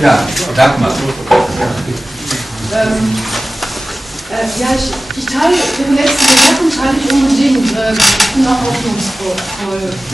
Ja, Dagmar. Ähm, äh, ja, ich, ich teile Ihre letzten Gedanken teile ich unbedingt. Äh, ich bin auch hoffnungsvoll.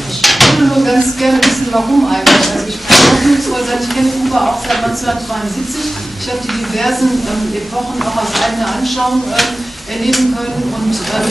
Ich würde nur ganz gerne wissen, warum eigentlich. Also ich kann hoffnungsvoll sein. Ich kenne Kuba auch seit 1972. Ich habe die diversen ähm, Epochen auch aus eigener Anschauung ähm, erleben können und, ähm,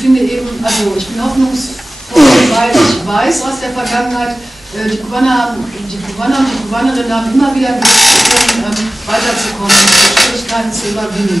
finde eben, also ich bin hoffnungsvoll, weil ich weiß aus der Vergangenheit, äh, die Kubaner, die Kubaner und die Kubanerinnen haben immer wieder Möglichkeiten, ähm, weiterzukommen Schwierigkeiten zu überwinden.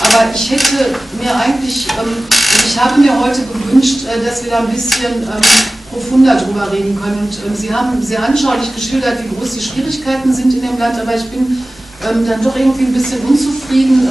Aber ich hätte mir eigentlich, ähm, ich habe mir heute gewünscht, äh, dass wir da ein bisschen ähm, profunder drüber reden können. Und Sie haben sehr anschaulich geschildert, wie groß die Schwierigkeiten sind in dem Land, aber ich bin dann doch irgendwie ein bisschen unzufrieden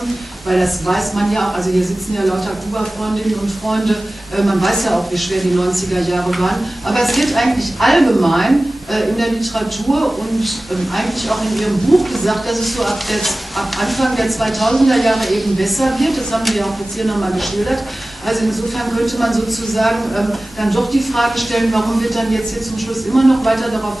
weil das weiß man ja auch, also hier sitzen ja lauter Kuba-Freundinnen und Freunde, äh, man weiß ja auch, wie schwer die 90er Jahre waren, aber es wird eigentlich allgemein äh, in der Literatur und ähm, eigentlich auch in Ihrem Buch gesagt, dass es so ab, der, ab Anfang der 2000er Jahre eben besser wird, das haben Sie ja auch jetzt hier nochmal geschildert, also insofern könnte man sozusagen ähm, dann doch die Frage stellen, warum wird dann jetzt hier zum Schluss immer noch weiter darauf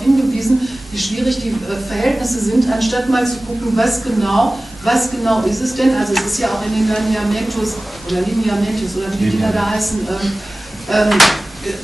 hingewiesen, wie schwierig die äh, Verhältnisse sind, anstatt mal zu gucken, was genau, was genau ist es denn, also es ist ja auch in den Lineamentos oder Lineamentos oder wie die da heißen, ähm, ähm,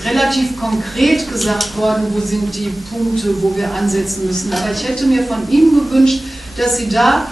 relativ konkret gesagt worden, wo sind die Punkte, wo wir ansetzen müssen. Aber ich hätte mir von Ihnen gewünscht, dass Sie da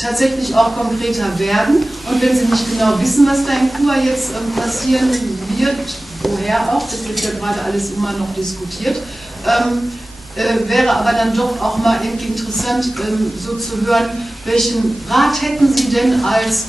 tatsächlich auch konkreter werden. Und wenn Sie nicht genau wissen, was da in Kuba jetzt ähm, passieren wird, woher auch, das wird ja gerade alles immer noch diskutiert, ähm, äh, wäre aber dann doch auch mal interessant, ähm, so zu hören, welchen Rat hätten Sie denn als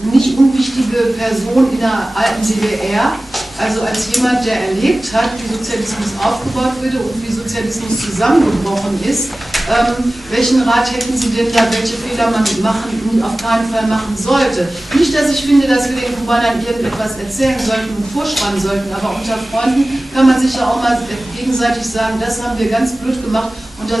nicht unwichtige Person in der alten DDR, also als jemand, der erlebt hat, wie Sozialismus aufgebaut wurde und wie Sozialismus zusammengebrochen ist, ähm, welchen Rat hätten Sie denn da, welche Fehler man machen und auf keinen Fall machen sollte? Nicht, dass ich finde, dass wir den Kubanern irgendetwas erzählen sollten und vorspannen sollten, aber unter Freunden kann man sich ja auch mal gegenseitig sagen, das haben wir ganz blöd gemacht und da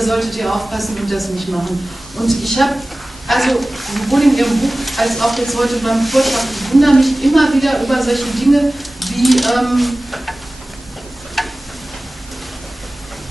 solltet ihr aufpassen und das nicht machen. Und ich habe also sowohl in Ihrem Buch als auch jetzt heute beim Vortrag, ich wundere mich immer wieder über solche Dinge wie ähm,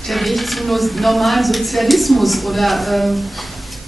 der Weg zum normalen Sozialismus oder ähm,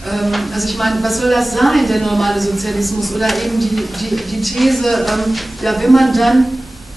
ähm, also ich meine, was soll das sein, der normale Sozialismus oder eben die, die, die These, ähm, ja, wenn man dann,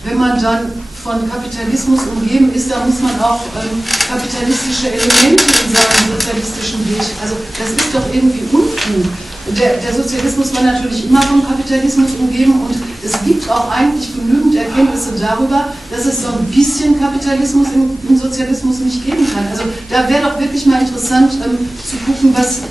wenn man dann von Kapitalismus umgeben ist, da muss man auch ähm, kapitalistische Elemente in seinem sozialistischen Weg, also das ist doch irgendwie Unfug. Der, der, Sozialismus war natürlich immer vom Kapitalismus umgeben und es gibt auch eigentlich genügend Erkenntnisse darüber, dass es so ein bisschen Kapitalismus im, im Sozialismus nicht geben kann. Also da wäre doch wirklich mal interessant ähm, zu gucken, was,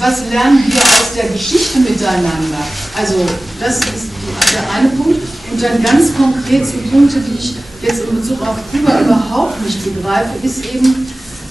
was lernen wir aus der Geschichte miteinander. Also das ist der eine Punkt. Und dann ganz konkret zu Punkte, die ich jetzt in Bezug auf Kuba überhaupt nicht begreife, ist eben,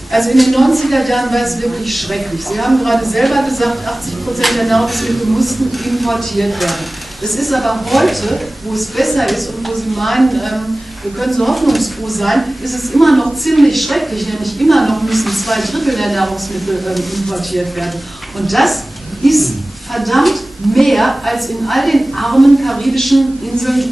also in den 90er Jahren war es wirklich schrecklich. Sie haben gerade selber gesagt, 80 Prozent der Nahrungsmittel mussten importiert werden. Es ist aber heute, wo es besser ist und wo Sie meinen, ähm, wir können so hoffnungsfroh sein, ist es immer noch ziemlich schrecklich, nämlich immer noch müssen zwei Drittel der Nahrungsmittel ähm, importiert werden. Und das ist verdammt mehr als in all den armen karibischen Inseln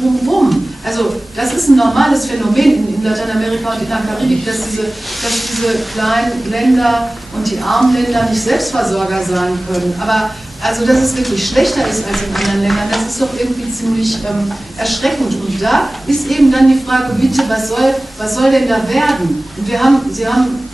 drumherum. Also das ist ein normales Phänomen in, in Lateinamerika und in der Karibik, dass diese, dass diese kleinen Länder und die armen Länder nicht Selbstversorger sein können. Aber also dass es wirklich schlechter ist als in anderen Ländern, das ist doch irgendwie ziemlich ähm, erschreckend. Und da ist eben dann die Frage, bitte, was soll, was soll denn da werden? Und wir haben, Sie haben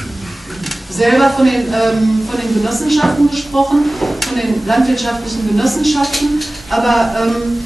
selber von den, ähm, von den Genossenschaften gesprochen, von den landwirtschaftlichen Genossenschaften, aber ähm,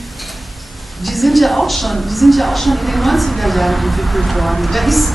die sind ja auch schon, die sind ja auch schon in den 90er Jahren entwickelt worden. Da ist,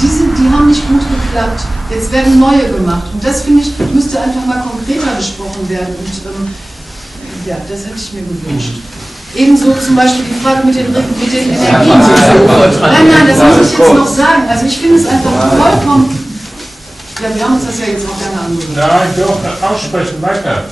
die, sind, die haben nicht gut geklappt. Jetzt werden neue gemacht. Und das, finde ich, müsste einfach mal konkreter besprochen werden. Und ähm, ja, das hätte ich mir gewünscht. Ebenso zum Beispiel die Frage mit den, mit den Energien. Nein, nein, das muss ich jetzt noch sagen. Also ich finde es einfach vollkommen ja, wir haben uns das ja jetzt auch gerne angehört. Nein, doch, aussprechen, weiter.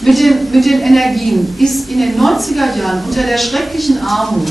Mit den, mit den Energien ist in den 90er Jahren unter der schrecklichen Armut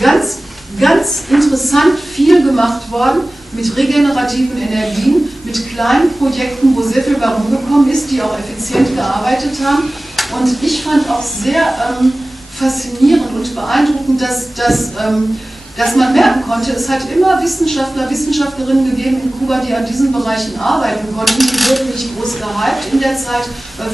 ganz, ganz interessant viel gemacht worden mit regenerativen Energien, mit kleinen Projekten, wo sehr viel bei rumgekommen ist, die auch effizient gearbeitet haben. Und ich fand auch sehr ähm, faszinierend und beeindruckend, dass, dass ähm, dass man merken konnte, es hat immer Wissenschaftler, Wissenschaftlerinnen gegeben in Kuba, die an diesen Bereichen arbeiten konnten. Die wurden nicht groß gehypt in der Zeit äh,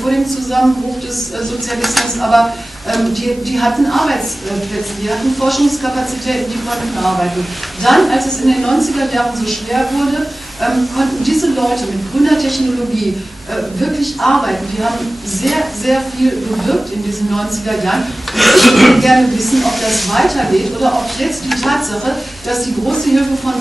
vor dem Zusammenbruch des äh, Sozialismus, aber ähm, die, die, hatten Arbeitsplätze, die hatten Forschungskapazitäten, die konnten arbeiten. Dann, als es in den 90er Jahren so schwer wurde, ähm, konnten diese Leute mit grüner Technologie äh, wirklich arbeiten. Die haben sehr, sehr viel bewirkt in diesen 90er Jahren. Und ich würde gerne wissen, ob das weitergeht oder ob jetzt die Tatsache, dass die große Hilfe von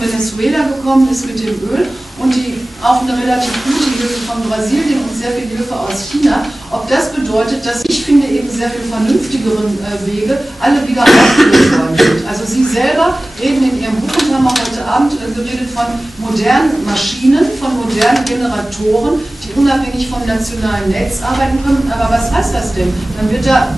Venezuela gekommen ist mit dem Öl und die auch eine relativ gute Hilfe von Brasilien und sehr viel Hilfe aus China, ob das bedeutet, dass ich finde eben sehr viel vernünftigeren äh, Wege alle wieder aufgelöst worden sind. Also Sie selber reden in Ihrem Buch und haben auch heute Abend äh, geredet von modernen Maschinen, von modernen Generatoren, die unabhängig vom nationalen Netz arbeiten können. Aber was heißt das denn? Dann wird da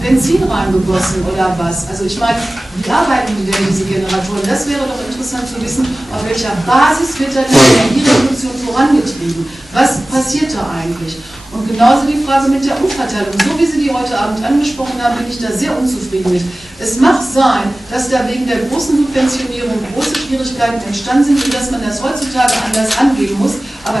Benzin reingegossen oder was? Also ich meine, wie arbeiten die denn diese Generatoren? Das wäre doch interessant zu wissen, auf welcher Basis wird da die Energierevolution vorangetrieben? Was passiert da eigentlich? Und genauso die Frage mit der Umverteilung. So wie Sie die heute Abend angesprochen haben, bin ich da sehr unzufrieden mit. Es mag sein, dass da wegen der großen Subventionierung große Schwierigkeiten entstanden sind und dass man das heutzutage anders angehen muss. Aber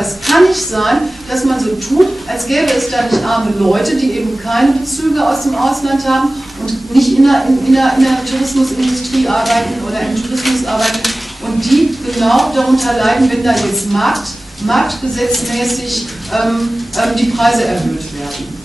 es kann nicht sein, dass man so tut, als gäbe es da nicht arme Leute, die eben keine Bezüge aus dem Ausland haben und nicht in der, in der, in der Tourismusindustrie arbeiten oder im Tourismus arbeiten und die genau darunter leiden, wenn da jetzt Markt marktgesetzmäßig ähm, ähm, die Preise erhöht werden.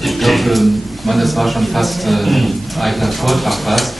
Ich glaube, ich meine, das war schon fast äh, ein eigener Vortrag fast.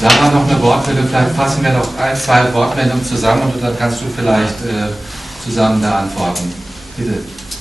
Da war noch eine Wortmeldung, vielleicht fassen wir noch ein, zwei Wortmeldungen zusammen und dann kannst du vielleicht äh, zusammen da antworten. Bitte.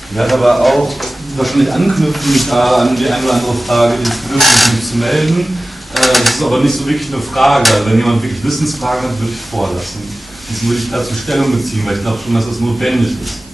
Ich werde aber auch wahrscheinlich anknüpfen an die eine oder andere Frage, die es Bedürfnis mich zu melden. Äh, das ist aber nicht so wirklich eine Frage. Wenn jemand wirklich Wissensfragen hat, würde ich vorlassen. Jetzt muss ich dazu Stellung beziehen, weil ich glaube schon, dass das notwendig ist.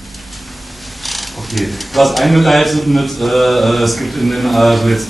Okay, du hast eingeleitet mit, äh, es gibt in den, also jetzt,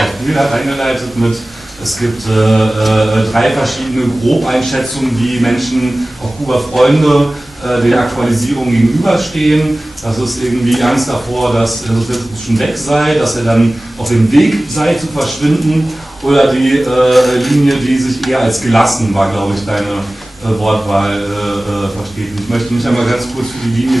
Bill hat eingeleitet mit, es gibt äh, äh, drei verschiedene Grobeinschätzungen, wie Menschen, auch Kuba-Freunde, äh, den Aktualisierungen gegenüberstehen. Das ist irgendwie Angst davor, dass der Sozialismus schon weg sei, dass er dann auf dem Weg sei zu verschwinden. Oder die äh, Linie, die sich eher als gelassen war, glaube ich, deine äh, Wortwahl äh, äh, vertreten. Ich möchte mich einmal ganz kurz für die Linie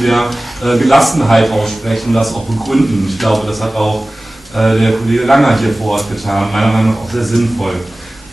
der äh, Gelassenheit aussprechen das auch begründen. Ich glaube, das hat auch äh, der Kollege Langer hier vor Ort getan, meiner Meinung nach auch sehr sinnvoll.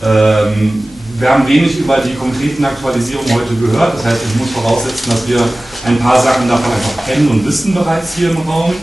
Ähm, wir haben wenig über die konkreten Aktualisierungen heute gehört, das heißt, ich muss voraussetzen, dass wir ein paar Sachen davon einfach kennen und wissen bereits hier im Raum.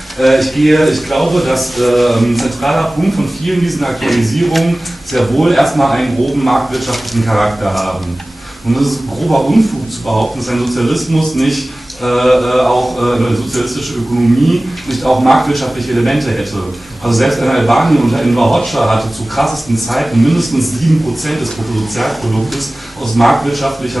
Äh, ich, gehe, ich glaube, dass ein zentraler Punkt von vielen diesen Aktualisierungen sehr wohl erstmal einen groben marktwirtschaftlichen Charakter haben. Und das ist grober Unfug zu behaupten, dass ein Sozialismus nicht äh, äh, auch äh, eine sozialistische Ökonomie nicht auch marktwirtschaftliche Elemente hätte. Also selbst ein Albanien unter Enver Hoxha hatte zu krassesten Zeiten mindestens 7% des Bruttosozialproduktes aus marktwirtschaftlicher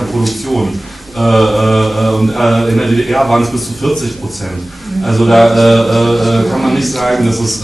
Produktion. Äh, äh, und äh, in der DDR waren es bis zu 40 Prozent. Also da kann man nicht sagen, dass es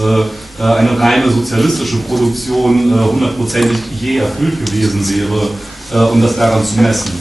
eine reine sozialistische Produktion hundertprozentig je erfüllt gewesen wäre äh, um das daran zu messen.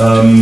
Ähm,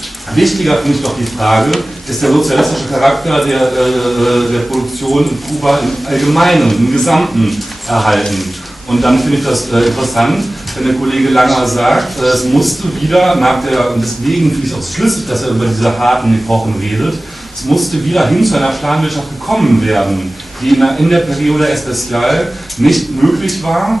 wichtiger finde ich doch die Frage, ist der sozialistische Charakter der, äh, der Produktion in Kuba im Allgemeinen, im Gesamten erhalten. Und dann finde ich das äh, interessant, wenn der Kollege Langer sagt, äh, es musste wieder nach der, und deswegen finde ich es auch schlüssig, dass er über diese harten Epochen redet, es musste wieder hin zu einer Planwirtschaft gekommen werden, die in der, in der Periode Especial nicht möglich war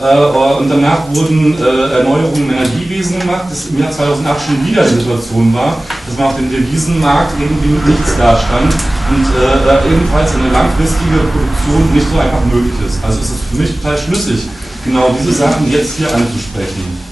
äh, und danach wurden äh, Erneuerungen im Energiewesen gemacht, das im Jahr 2008 schon wieder die Situation war, dass man auf dem Devisenmarkt irgendwie mit nichts dastand und äh, ebenfalls eine langfristige Produktion nicht so einfach möglich ist. Also ist es für mich total schlüssig, genau diese Sachen jetzt hier anzusprechen.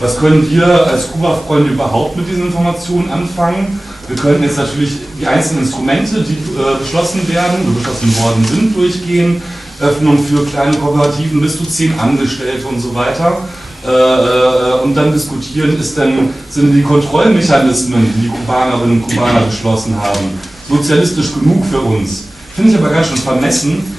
Was können wir als Kuba-Freunde überhaupt mit diesen Informationen anfangen? Wir können jetzt natürlich die einzelnen Instrumente, die äh, beschlossen werden, beschlossen worden sind, durchgehen. Öffnung für kleine Kooperativen bis zu zehn Angestellte und so weiter. Äh, äh, und dann diskutieren, ist denn, sind die Kontrollmechanismen, die die Kubanerinnen und Kubaner beschlossen haben, sozialistisch genug für uns? Finde ich aber ganz schön vermessen,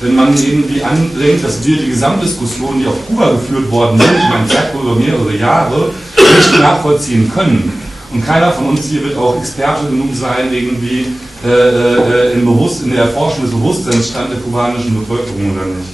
wenn man irgendwie andenkt, dass wir die Gesamtdiskussionen, die auf Kuba geführt worden sind, ich meine, Zeit über mehrere Jahre, nicht nachvollziehen können. Und keiner von uns hier wird auch Experte genug sein, irgendwie äh, äh, in, Bewusst in der Erforschung des Bewusstseinsstand der kubanischen Bevölkerung oder nicht.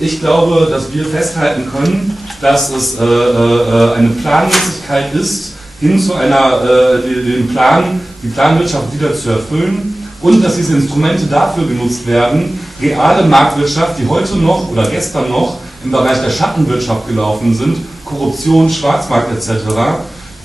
Ich glaube, dass wir festhalten können, dass es äh, äh, eine Planmäßigkeit ist, hin zu einer, äh, den Plan, die Planwirtschaft wieder zu erfüllen und dass diese Instrumente dafür genutzt werden, reale Marktwirtschaft, die heute noch oder gestern noch im Bereich der Schattenwirtschaft gelaufen sind, Korruption, Schwarzmarkt etc.,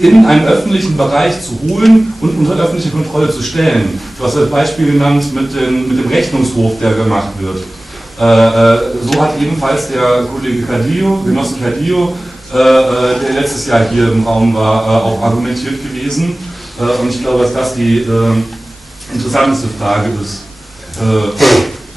in einen öffentlichen Bereich zu holen und unter öffentliche Kontrolle zu stellen. Du hast das Beispiel genannt mit, den, mit dem Rechnungshof, der gemacht wird. Äh, äh, so hat ebenfalls der Kollege Cadillo, Genosse Cadillo, äh, äh, der letztes Jahr hier im Raum war, äh, auch argumentiert gewesen. Äh, und ich glaube, dass das die interessanteste Frage ist,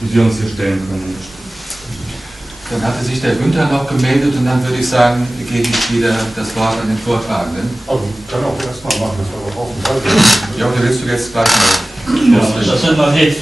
die wir uns hier stellen können. Dann hatte sich der Günther noch gemeldet und dann würde ich sagen, gebe ich wieder das Wort an den Vortragenden. Also, kann auch erstmal machen, das war auch dem Ja, oder willst du jetzt gleich mal? Ja, das sind noch nicht.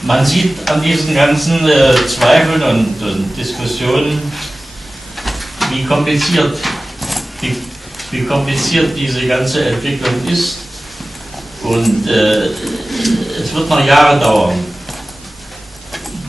Man sieht an diesen ganzen äh, Zweifeln und, und, Diskussionen, wie kompliziert, wie, wie, kompliziert diese ganze Entwicklung ist. Und äh, es wird noch Jahre dauern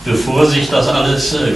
bevor sich das alles äh,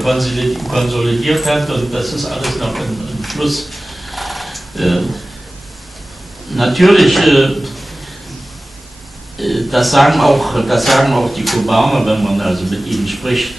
konsolidiert hat und das ist alles noch im, Fluss. Äh, natürlich, äh, das sagen, auch, das sagen auch die Kubaner, wenn man also mit ihnen spricht,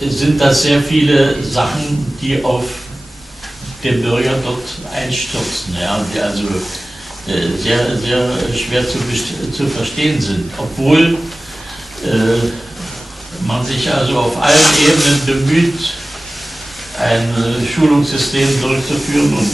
sind das sehr viele Sachen, die auf den Bürger dort einstürzen, ja, die also sehr, sehr schwer zu, zu verstehen sind, obwohl äh, man sich also auf allen Ebenen bemüht, ein Schulungssystem durchzuführen und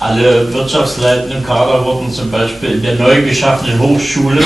alle wirtschaftsleitenden Kader wurden zum Beispiel in der neu geschaffenen Hochschule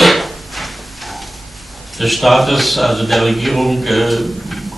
des Staates, also der Regierung, äh,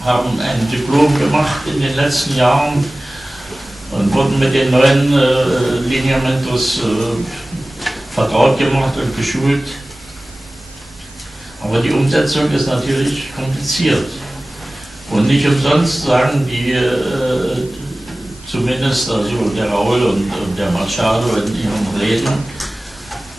haben ein Diplom gemacht in den letzten Jahren und wurden mit den neuen äh, Lineamentos äh, vertraut gemacht und geschult. Aber die Umsetzung ist natürlich kompliziert. Und nicht umsonst sagen die, äh, zumindest also der Raul und, und, der Machado in ihren Reden,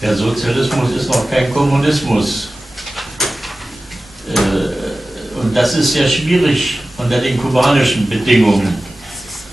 der Sozialismus ist noch kein Kommunismus. Äh, und das ist sehr schwierig unter den kubanischen Bedingungen.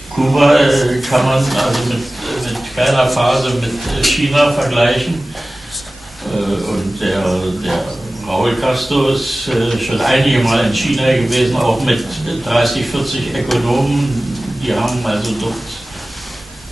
Kuba äh, kann man also mit, mit keiner Phase mit China vergleichen. Äh, und der, der Raul Castro ist äh, schon einige Mal in China gewesen, auch mit 30, 40 Ökonomen. Die haben also dort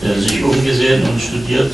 äh, sich umgesehen und studiert.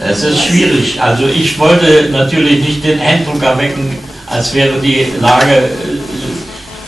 Es ist schwierig. Also ich wollte natürlich nicht den Eindruck erwecken, als wäre die Lage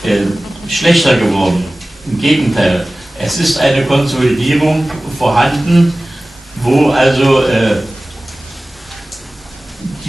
äh, äh schlechter geworden. Im Gegenteil. Es ist eine Konsolidierung vorhanden, wo also äh,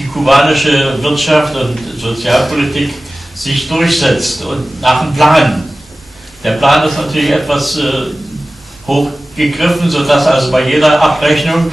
die kubanische Wirtschaft und Sozialpolitik sich durchsetzt und nach dem Plan. Der Plan ist natürlich etwas äh, hochgegriffen, sodass also bei jeder Abrechnung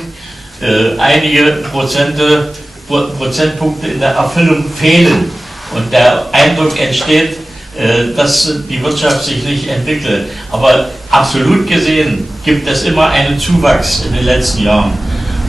äh, einige Prozente, Prozentpunkte in der Erfüllung fehlen und der Eindruck entsteht, äh, dass die Wirtschaft sich nicht entwickelt. Aber absolut gesehen gibt es immer einen Zuwachs in den letzten Jahren.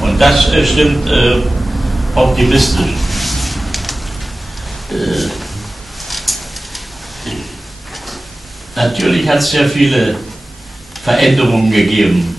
Und das äh, stimmt äh, optimistisch. Äh, natürlich hat es sehr viele Veränderungen gegeben.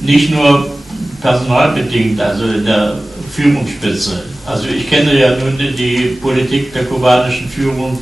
Nicht nur personalbedingt, also in der Führungsspitze. Also ich kenne ja nun die Politik der kubanischen Führung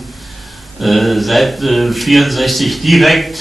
äh, seit äh, 64 direkt,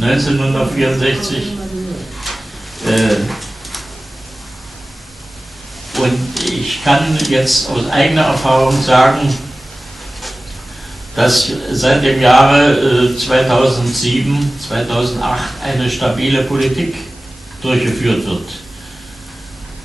1964. Äh, und ich kann jetzt aus eigener Erfahrung sagen, dass seit dem Jahre 2007, äh, 2008 eine stabile Politik durchgeführt wird.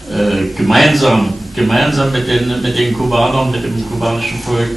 Äh, gemeinsam, gemeinsam mit den, mit den Kubanern, mit dem kubanischen Volk.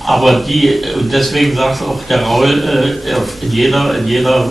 Aber die, und deswegen sagt auch der Raul äh, in, jeder, in jeder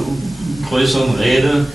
größeren Rede,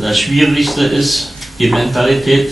das Schwierigste ist, die Mentalität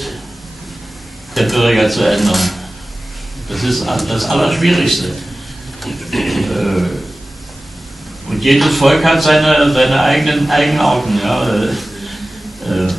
der Bürger zu ändern. Das ist das Allerschwierigste. Äh, und jedes Volk hat seine, seine eigenen Eigenarten. Ja. Äh, äh,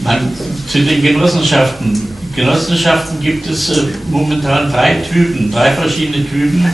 man, zu den Genossenschaften Genossenschaften gibt es momentan drei Typen, drei verschiedene Typen.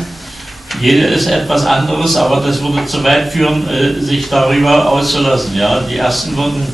Jede ist etwas anderes, aber das würde zu weit führen, sich darüber auszulassen. Ja? Die ersten wurden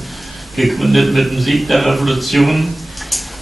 gegründet mit dem Sieg der Revolution.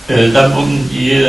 Äh, dann wurden die, äh,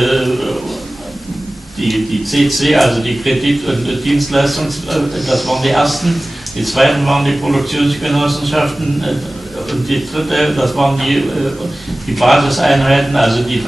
die, die CC, also die Kredit- und Dienstleistungs, äh, das waren die ersten. Die zweiten waren die Produktionsgenossenschaften äh, und die dritte, das waren die, die Basiseinheiten, also die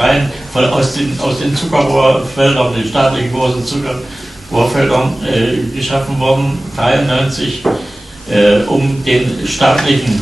von, aus, den, aus den Zuckerrohrfeldern, den staatlichen großen Zuckerrohrfeldern äh, geschaffen worden, 93, äh, um den staatlichen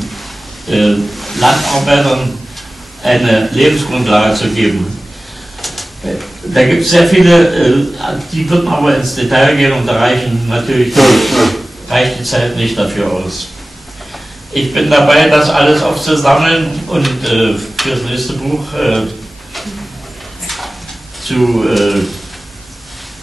äh, Landarbeitern eine Lebensgrundlage zu geben. Äh, Da gibt es sehr viele, äh, die würden aber ins Detail gehen und da reichen natürlich die, reicht die Zeit nicht dafür aus. Ich bin dabei, das alles aufzusammeln und äh, für das nächste Buch äh, zu äh,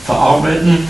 verarbeiten.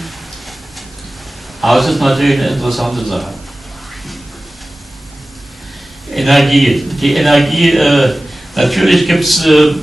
Aber es ist natürlich eine interessante Sache. Energie. Die Energie, äh, natürlich gibt es äh,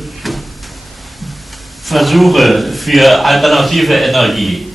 Versuche für alternative Energie.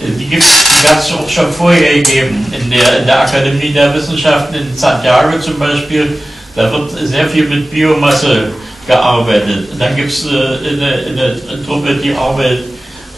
Äh, Die gibt es auch schon vorher gegeben in der, in der Akademie der Wissenschaften in Santiago zum Beispiel. Da wird sehr viel mit Biomasse gearbeitet. Dann gibt es eine, eine Truppe, die arbeitet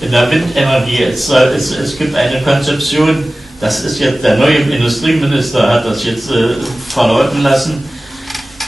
in der Windenergie. Es, äh, es, es gibt eine Konzeption, das ist jetzt der neue Industrieminister hat das jetzt äh, verlauten lassen,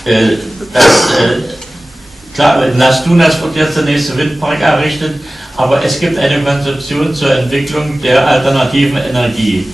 äh, dass äh, klar, in Las Tunas wird jetzt der nächste Windpark errichtet, aber es gibt eine Konzeption zur Entwicklung der alternativen Energie.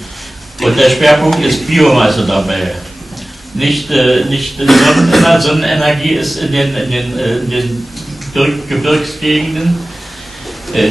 Und der Schwerpunkt ist Biomasse dabei. Nicht, äh, nicht Sonnenenergie, Sonnenenergie ist in den, in den, äh, in den Gebirg- Gebirgsgegenden. Äh,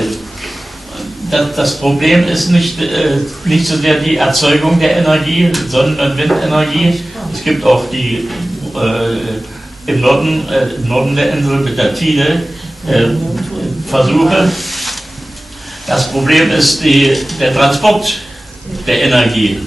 das, das Problem ist nicht, äh, nicht so sehr die Erzeugung der Energie, Sonnen- und Windenergie. Es gibt auch die äh, im, Norden, äh, im Norden der Insel mit der Tide äh, Versuche. Das Problem ist die, der Transport der Energie.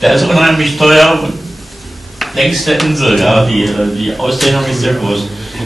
Der ist unheimlich teuer längs der Insel, ja, die, äh, die Ausdehnung ist sehr groß.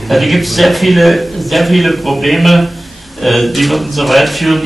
Da gibt es sehr viele, sehr viele Probleme, äh, die würden so weit führen.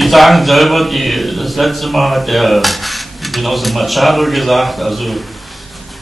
Die sagen selber, die, das letzte Mal hat der Genosse Machado gesagt, also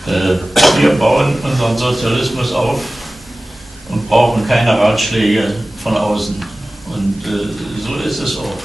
äh, wir bauen unseren Sozialismus auf und brauchen keine Ratschläge von außen. Und äh, so ist es auch.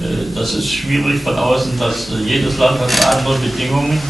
Äh, das ist schwierig von außen, dass äh, jedes Land hat andere Bedingungen.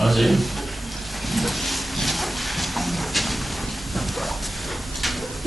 Mal sehen.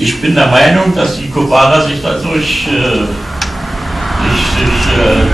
Ich bin der Meinung, dass die Kubaner sich dadurch äh, nicht, nicht äh,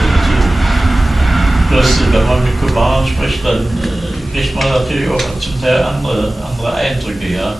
das, wenn man mit Kubanern spricht, dann äh, kriegt man natürlich auch zum Teil andere, andere Eindrücke. Ja.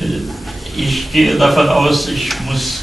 Äh, ich gehe davon aus, ich muss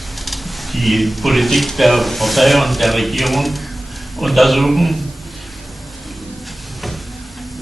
die Politik der Partei und der Regierung untersuchen.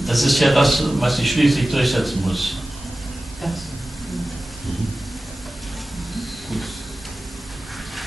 Das ist ja das, was ich schließlich durchsetzen muss.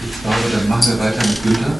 Ich glaube, dann machen wir weiter mit Günther.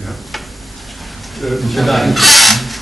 Ja. Äh, Ich hätte eine,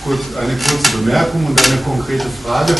kurz, eine kurze Bemerkung und dann eine konkrete Frage.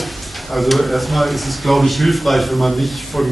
Also erstmal ist es, glaube ich, hilfreich, wenn man nicht von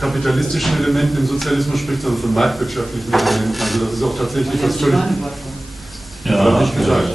kapitalistischen Elementen im Sozialismus spricht, sondern von marktwirtschaftlichen Elementen. Also das ist auch tatsächlich was völlig... Hab ich gesagt.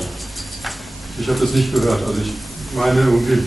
Ich habe das nicht gehört. Also ich meine irgendwie,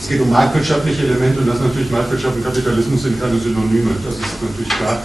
es geht um marktwirtschaftliche Elemente und das natürlich Marktwirtschaft und Kapitalismus sind keine Synonyme. Das ist natürlich klar.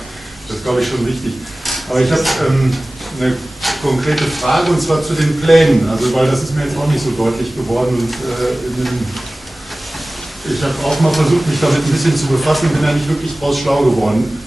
Das ist, glaube ich, schon wichtig. Aber ich habe ähm, eine konkrete Frage und zwar zu den Plänen. Also weil das ist mir jetzt auch nicht so deutlich geworden und äh, ich habe auch mal versucht, mich damit ein bisschen zu befassen, bin da nicht wirklich draus schlau geworden.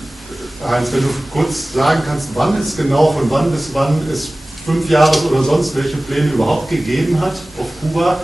Heinz, wenn du kurz sagen kannst, wann es genau, von wann bis wann es fünf Jahres oder sonst welche Pläne überhaupt gegeben hat auf Kuba,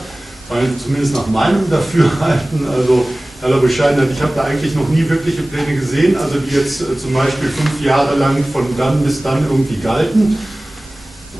weil zumindest nach meinem Dafürhalten, also aller Bescheidenheit, ich habe da eigentlich noch nie wirkliche Pläne gesehen, also die jetzt äh, zum Beispiel fünf Jahre lang von dann bis dann irgendwie galten,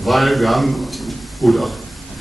weil wir haben, gut, ach,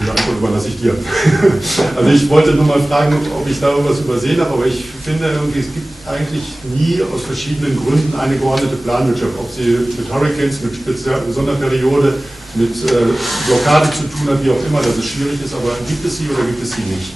die Antwort überlasse ich dir. Also ich wollte nur mal fragen, ob ich da irgendwas übersehen habe, aber ich finde irgendwie, es gibt eigentlich nie aus verschiedenen Gründen eine geordnete Planwirtschaft, ob sie mit Hurricanes, mit Sonderperiode, mit äh, Blockade zu tun hat, wie auch immer, dass es schwierig ist, aber gibt es sie oder gibt es sie nicht?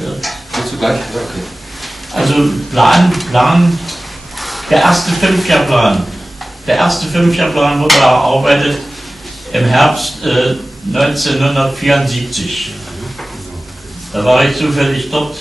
Ja. Willst du gleich? Ja, okay. Also Plan, Plan, der erste Fünfjahrplan, der erste Fünfjahrplan wurde erarbeitet im Herbst äh, 1974. Da war ich zufällig dort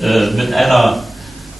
äh, mit einer,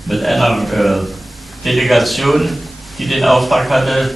mit einer äh, Delegation, die den Auftrag hatte,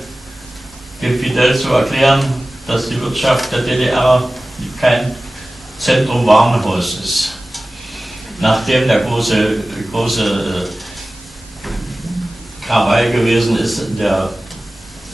dem Fidel zu erklären, dass die Wirtschaft der DDR kein Zentrum Warenhaus ist. Nachdem der große, große äh, Krawall gewesen ist der,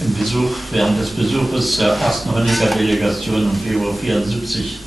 im Besuch, während des Besuches der ersten Honecker Delegation im Februar 1974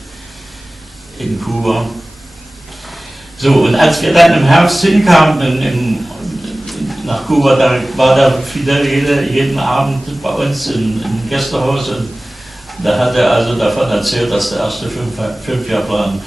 in Kuba. So, und als wir dann im Herbst hinkamen in, in, nach Kuba, da war der Fidel jede, jeden Abend bei uns im, im Gästehaus und da hat er also davon erzählt, dass der erste Fünf, Fünfjahrplan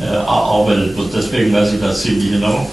äh, erarbeitet wird. Deswegen weiß ich das ziemlich genau.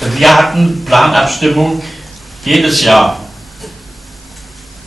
Und wir hatten Planabstimmung jedes Jahr.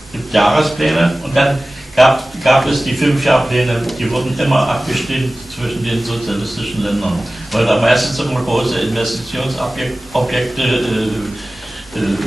Es gibt Jahrespläne und dann gab, gab es die Fünfjahrpläne, die wurden immer abgestimmt zwischen den sozialistischen Ländern, weil da meistens immer große Investitionsobjekte, äh, äh,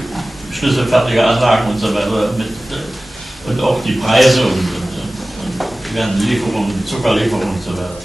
schlüsselfertige Anlagen und so weiter mit, äh, und auch die Preise und, und werden Lieferungen, Zuckerlieferungen und so weiter.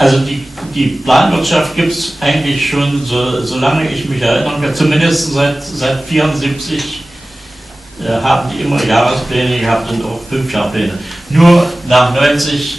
Also die, die Planwirtschaft gibt es eigentlich schon, so, solange ich mich erinnern kann, zumindest seit, seit 74 äh, haben die immer Jahrespläne gehabt und auch Fünfjahrpläne. Nur nach 90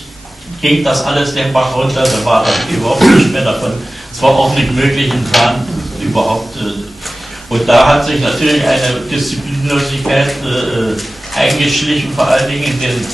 ging das alles den Bach runter, da war dann überhaupt nicht mehr davon. Es war auch nicht möglich, einen Plan überhaupt. Äh, und da hat sich natürlich eine Disziplinlosigkeit äh, eingeschlichen, vor allen Dingen in den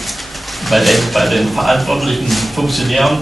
bei den, bei den verantwortlichen Funktionären.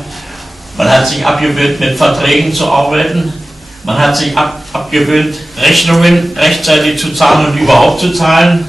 Man hat sich abgewöhnt, mit Verträgen zu arbeiten. Man hat sich ab, abgewöhnt, Rechnungen rechtzeitig zu zahlen und überhaupt zu zahlen,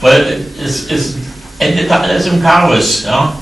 weil es, es endete alles im Chaos. Ja?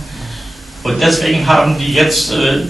Und deswegen haben die jetzt äh,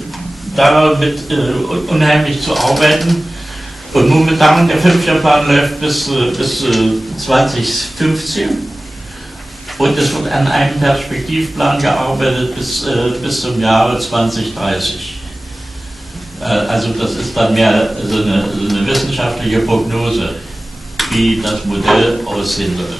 damit äh, unheimlich zu arbeiten. Und momentan der Fünfjahrplan läuft bis, äh, bis äh, 2015. Und es wird an einem Perspektivplan gearbeitet bis, äh, bis zum Jahre 2030. Äh, also das ist dann mehr so eine, so eine, wissenschaftliche Prognose, wie das Modell aussehen wird.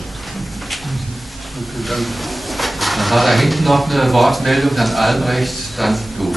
Dann war da hinten noch eine Wortmeldung, dann Albrecht, dann du.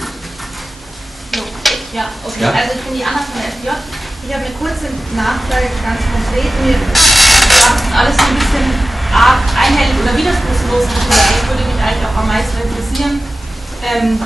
Ja, okay. Ja? Also ich bin die Anna von der FJ. Ich habe eine kurze Nachfrage, ganz konkret. Mir alles so ein bisschen einhellig oder widerspruchslos. Das würde mich eigentlich auch am meisten interessieren. Ähm,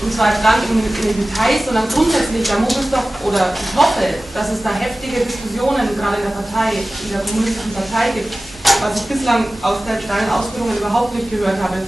und zwar nicht in, in den Details, sondern grundsätzlich, da muss es doch, oder ich hoffe, dass es da heftige Diskussionen gerade in der Partei, in der kommunistischen Partei gibt, was ich bislang aus deinen Ausführungen überhaupt nicht gehört habe.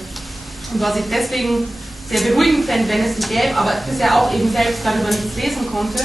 Und was ich deswegen sehr beruhigend fände, wenn es sie gäbe, aber bisher auch eben selbst darüber nichts lesen konnte,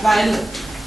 weil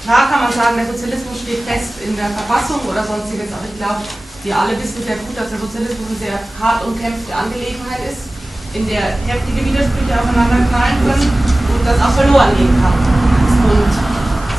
klar kann man sagen, der Sozialismus steht fest in der Verfassung oder sonstiges, aber ich glaube, wir alle wissen sehr gut, dass der Sozialismus eine sehr hart umkämpfte Angelegenheit ist, in der heftige Widersprüche aufeinander knallen können und das auch verloren gehen kann. Und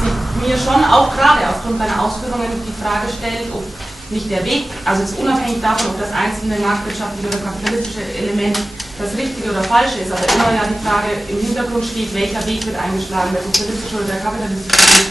sich mir schon auch gerade aufgrund meiner Ausführungen die Frage stellt, ob nicht der Weg, also jetzt unabhängig davon, ob das einzelne marktwirtschaftliche oder kapitalistische Element das Richtige oder Falsche ist, aber immer ja die Frage im Hintergrund steht, welcher Weg wird eingeschlagen, der sozialistische oder der kapitalistische Weg.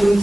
Und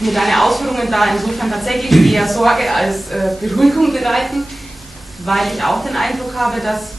mir deine Ausführungen da insofern tatsächlich eher Sorge als äh, Beruhigung bereiten, weil ich auch den Eindruck habe, dass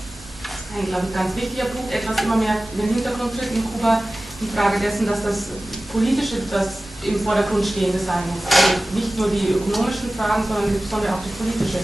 ein, glaube ich, ganz wichtiger Punkt etwas immer mehr in den Hintergrund tritt in Kuba, die Frage dessen, dass das Politische das im Vordergrund stehende sein muss. Also nicht nur die ökonomischen Fragen, sondern insbesondere auch die politische.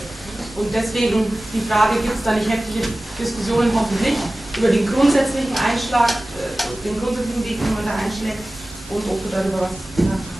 Und deswegen die Frage, gibt es da nicht heftige Diskussionen hoffentlich über den grundsätzlichen Einschlag, äh, den grundsätzlichen Weg, den man da einschlägt und ob du darüber was gesagt hast.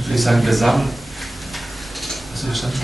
Ich würde sagen, gesamt. Du verstanden?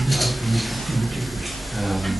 Ähm.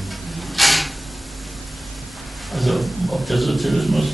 Also, ob der Sozialismus.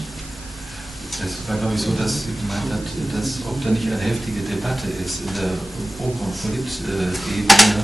Es war, glaube ich, so, dass sie gemeint hat, dass ob da nicht eine heftige Debatte ist in der Ober- und Politebene,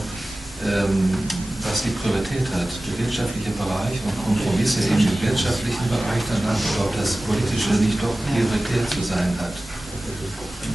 ähm, was die Priorität hat. Der wirtschaftliche Bereich und Kompromisse im wirtschaftlichen Bereich danach, oder ob das Politische nicht doch prioritär zu sein hat.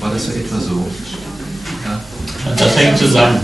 War das ja etwa so? Ja. Das hängt zusammen.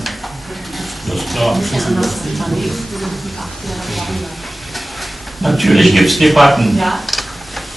Das ist klar. Natürlich gibt es Debatten.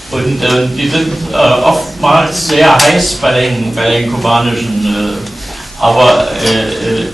Und äh, die sind äh, oftmals sehr heiß bei den, bei den kubanischen, äh, aber äh, äh,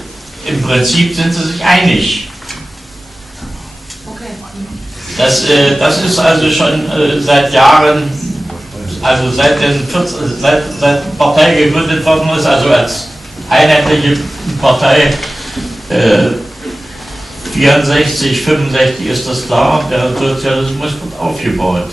im Prinzip sind sie sich einig. Okay. Das, äh, das ist also schon seit Jahren, also seit, den 14, seit, seit Partei gegründet worden ist, also als einheitliche Partei, äh, 64, 65 ist das klar, der Sozialismus wird aufgebaut.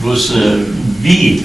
Bloß äh, wie?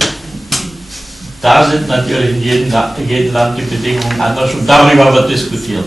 Da sind natürlich in jedem, jedem Land die Bedingungen anders und darüber wird diskutiert.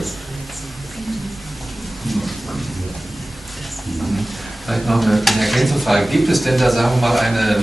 Vielleicht noch eine eine Ergänzungsfrage. Gibt es denn da, sagen wir mal, eine,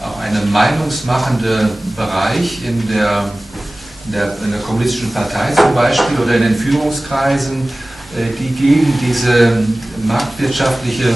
auch eine meinungsmachende Bereich in der, in der, in der kommunistischen Partei zum Beispiel oder in den Führungskreisen, äh, die gegen diese marktwirtschaftliche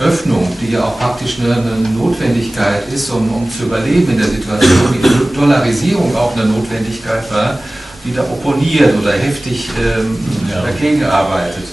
Öffnung, die ja auch praktisch eine, Notwendigkeit ist, um, um zu überleben in der Situation, die Dollarisierung auch eine Notwendigkeit war, die da opponiert oder heftig ähm, Ja. dagegen arbeitet?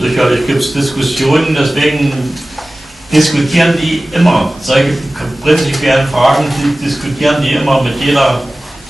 Sicherlich gibt es Diskussionen, deswegen diskutieren die immer. Solche prinzipiellen Fragen die diskutieren die immer mit jeder,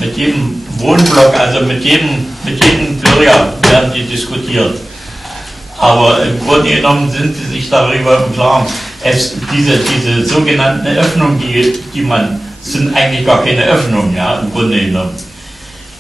mit jedem Wohnblock, also mit jedem, mit jedem Bürger werden die diskutiert. Aber im Grunde genommen sind sie sich darüber im Klaren. Es, diese, diese sogenannten Öffnungen, die, die man, sind eigentlich gar keine Öffnungen, ja, im Grunde genommen.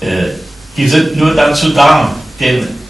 Äh, die sind nur dazu da, den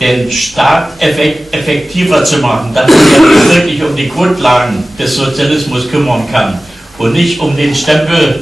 den Staat effekt, effektiver zu machen, dass er sich wirklich um die Grundlagen des Sozialismus kümmern kann und nicht um den Stempel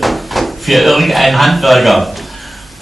für irgendeinen Handwerker.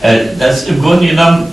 Äh, Das im Grunde genommen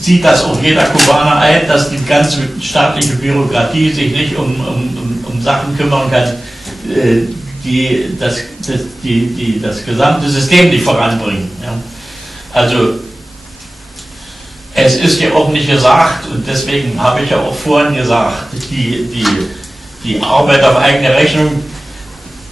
sieht das auch jeder Kubaner ein, dass die ganze staatliche Bürokratie sich nicht um, um, um, um Sachen kümmern kann, äh, die das, das, die, die das gesamte System nicht voranbringen. Ja. Also es ist ja auch nicht gesagt, und deswegen habe ich ja auch vorhin gesagt, die, die, die Arbeit auf eigene Rechnung,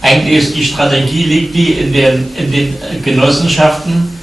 eigentlich ist die Strategie, liegt die in den, in den Genossenschaften,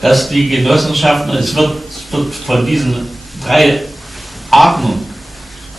dass die Genossenschaften, es wird, wird von diesen drei Arten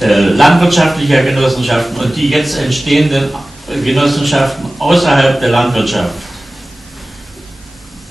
äh, landwirtschaftlicher Genossenschaften und die jetzt entstehenden Genossenschaften außerhalb der Landwirtschaft,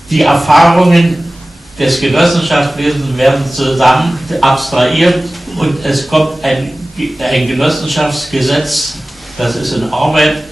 die Erfahrungen des Genossenschaftswesens werden zusammen abstrahiert und es kommt ein, ein Genossenschaftsgesetz, das ist in Arbeit,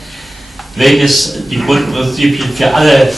welches die Grundprinzipien für alle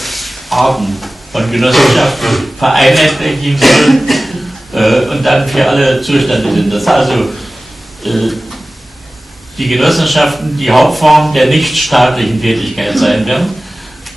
Arten von Genossenschaften vereinheitlichen soll äh, und dann für alle Zustände sind. Das also äh, die Genossenschaften die Hauptform der nichtstaatlichen Tätigkeit sein werden.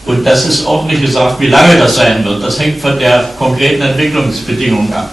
Und das ist auch nicht gesagt, wie lange das sein wird. Das hängt von der konkreten Entwicklungsbedingung ab.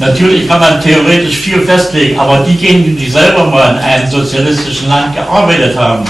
Natürlich kann man theoretisch viel festlegen, aber diejenigen, die selber mal in einem sozialistischen Land gearbeitet haben,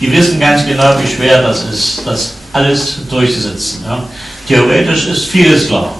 die wissen ganz genau, wie schwer das ist, das alles durchzusetzen. Ja. Theoretisch ist vieles klar.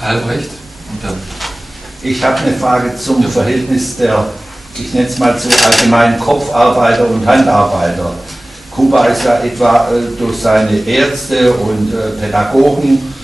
Albrecht? Und dann Ich habe eine Frage zum Verhältnis der, ich nenne es mal so allgemein Kopfarbeiter und Handarbeiter. Kuba ist ja etwa äh, durch seine Ärzte und äh, Pädagogen äh,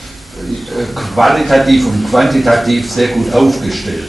qualitativ und quantitativ sehr gut aufgestellt.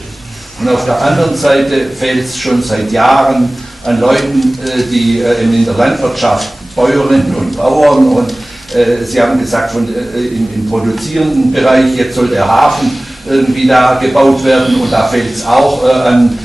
Und auf der anderen Seite fehlt es schon seit Jahren an Leuten, äh, die äh, in der Landwirtschaft, Bäuerinnen und Bauern und äh, Sie haben gesagt, von, im, im produzierenden Bereich, jetzt soll der Hafen irgendwie da gebaut werden und da fehlt es auch an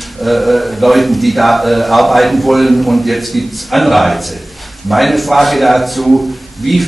Leuten, die da arbeiten wollen und jetzt gibt es Anreize. Meine Frage dazu, wie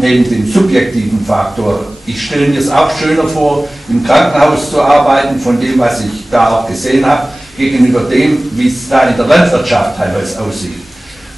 neben dem subjektiven Faktor, ich stelle mir es auch schöner vor, im Krankenhaus zu arbeiten, von dem, was ich da auch gesehen habe, gegenüber dem, wie es da in der Landwirtschaft teilweise aussieht.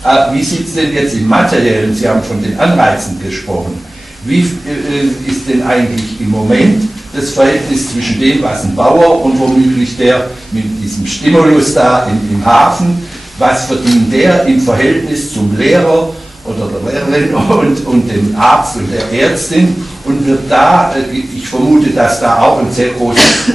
Äh, Wie sieht es denn jetzt im Materiellen? Sie haben von den Anreizen gesprochen. Wie äh, ist denn eigentlich im Moment das Verhältnis zwischen dem, was ein Bauer und womöglich der mit diesem Stimulus da im, im Hafen, was verdient der im Verhältnis zum Lehrer oder der Lehrerin und, und dem Arzt und der Ärztin. Und wird da, äh, ich vermute, dass da auch ein sehr großes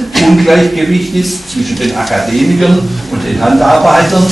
Ungleichgewicht ist zwischen den Akademikern und den Handarbeitern.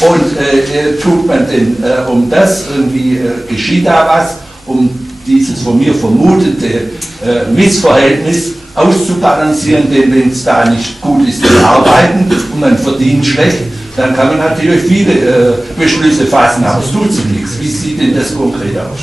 Und äh, äh, tut man denn äh, um das irgendwie, äh, geschieht da was, um dieses von mir vermutete äh, Missverhältnis auszubalancieren, denn wenn es da nicht gut ist, die arbeiten und man verdient schlecht dann kann man natürlich viele äh, Beschlüsse fassen, aber es tut sich nichts. Wie sieht denn das konkret aus?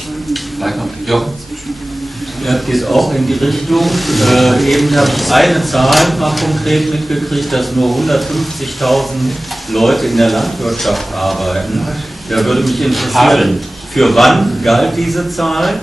Ja, geht auch in die Richtung. Äh, eben habe ich eine Zahl mal konkret mitgekriegt, dass nur 150.000 Leute in der Landwirtschaft arbeiten. Da würde mich interessieren, für wann galt diese Zahl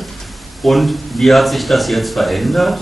und wie hat sich das jetzt verändert?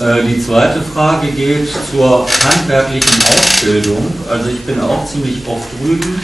Äh, die zweite Frage geht zur handwerklichen Ausbildung. Also ich bin auch ziemlich oft drüben.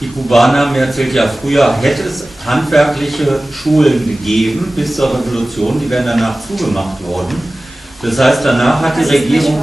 Die Kubaner haben mir erzählt, ja früher hätte es handwerkliche Schulen gegeben bis zur Revolution, die werden danach zugemacht worden. Das heißt, danach hat die Regierung...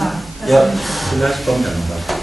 Ja, vielleicht kommt ja noch was.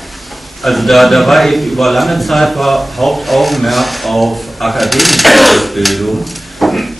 Also da, da war eben über lange Zeit war Hauptaugenmerk auf akademische Ausbildung.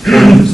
Und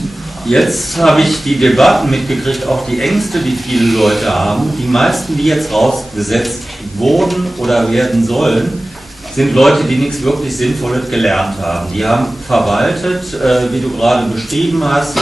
jetzt habe ich die Debatten mitgekriegt, auch die Ängste, die viele Leute haben. Die meisten, die jetzt rausgesetzt wurden oder werden sollen, sind Leute, die nichts wirklich Sinnvolles gelernt haben. Die haben verwaltet, äh, wie du gerade beschrieben hast,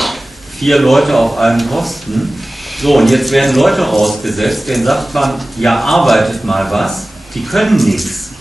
vier Leute auf einen Posten. So, und jetzt werden Leute rausgesetzt, denen sagt man, ja, arbeitet mal was, die können nichts.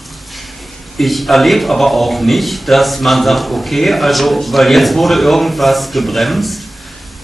Ich erlebe aber auch nicht, dass man sagt, okay, also, weil jetzt wurde irgendwas gebremst.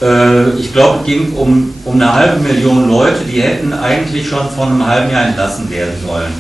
Äh, ich glaube, es ging um, um eine halbe Million Leute, die hätten eigentlich schon vor einem halben Jahr entlassen werden sollen.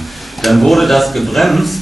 Dann wurde das gebremst,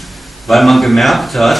weil man gemerkt hat,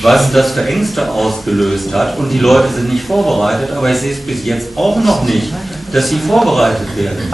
was das für Ängste ausgelöst hat und die Leute sind nicht vorbereitet, aber ich sehe es bis jetzt auch noch nicht, dass sie vorbereitet werden.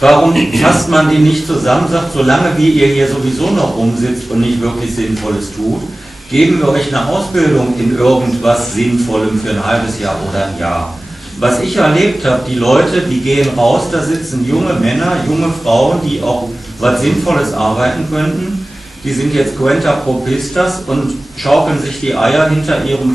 Warum fasst man die nicht zusammen, sagt, solange wie ihr hier sowieso noch rumsitzt und nicht wirklich Sinnvolles tut, geben wir euch eine Ausbildung in irgendwas Sinnvollem für ein halbes Jahr oder ein Jahr. Was ich erlebt habe, die Leute, die gehen raus, da sitzen junge Männer, junge Frauen, die auch was Sinnvolles arbeiten könnten. Die sind jetzt Quenta Propistas und schaukeln sich die Eier hinter ihrem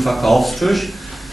Verkaufstisch,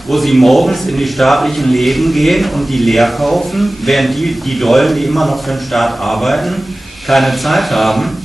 wo sie morgens in die staatlichen Läden gehen und die leer kaufen, während die, die Dollen, die immer noch für den Staat arbeiten, keine Zeit haben.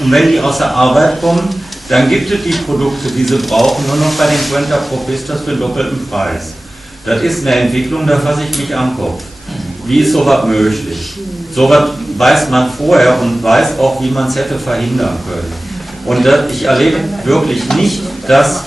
Und wenn die aus der Arbeit kommen, dann gibt es die Produkte, die sie brauchen, nur noch bei den Quenta Propistas für doppelten Preis. Das ist eine Entwicklung, da fasse ich mich am Kopf. Wie ist sowas möglich? Sowas weiß man vorher und weiß auch, wie man es hätte verhindern können. Und ich erlebe wirklich nicht, dass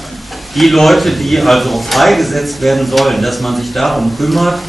die Leute, die also freigesetzt werden sollen, dass man sich darum kümmert,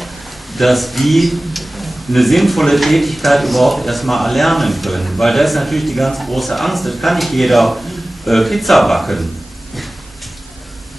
dass die eine sinnvolle Tätigkeit überhaupt erstmal erlernen können. Weil da ist natürlich die ganz große Angst, das kann nicht jeder äh, Pizza backen.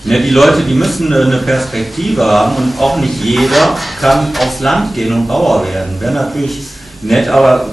Ne, die Leute, die müssen eine Perspektive haben und auch nicht jeder kann aufs Land gehen und Bauer werden. Wäre natürlich nett, aber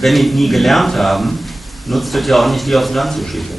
wenn die nie gelernt haben, nutzt es ja auch nicht, die aufs Land zu schicken.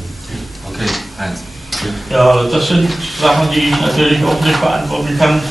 Okay, eins. Ja, das sind Sachen, die ich natürlich auch nicht beantworten kann.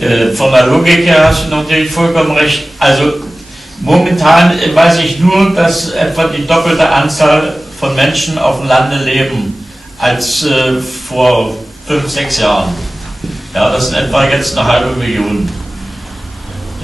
Äh, von der Logik her hast du natürlich vollkommen recht. Also momentan weiß ich nur, dass etwa die doppelte Anzahl von Menschen auf dem Lande leben als äh, vor fünf, sechs Jahren. Ja, das sind etwa jetzt eine halbe Million.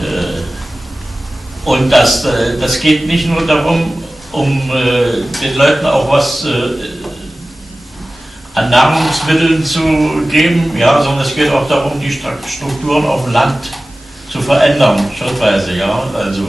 Äh, und das, äh, das geht nicht nur darum, um äh, den Leuten auch was äh, an Nahrungsmitteln zu geben, ja, sondern es geht auch darum, die Stru- Strukturen auf dem Land zu verändern, schrittweise, ja. Also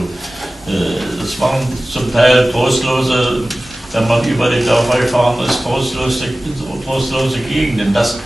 äh, das waren zum Teil trostlose, wenn man über die Dörfer gefahren ist, trostlose, trostlose Gegenden. Das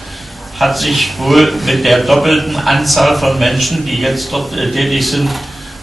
hat sich wohl mit der doppelten Anzahl von Menschen, die jetzt dort äh, tätig sind,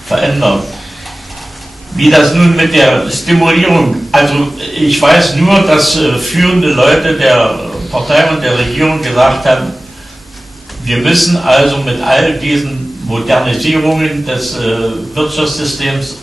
verändert. Wie das nun mit der Stimulierung, also ich weiß nur, dass äh, führende Leute der Partei und der Regierung gesagt haben, wir müssen also mit all diesen Modernisierungen des äh, Wirtschaftssystems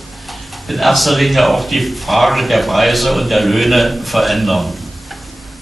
in erster Linie auch die Frage der Preise und der Löhne verändern.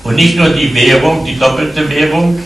Und nicht nur die Währung, die doppelte Währung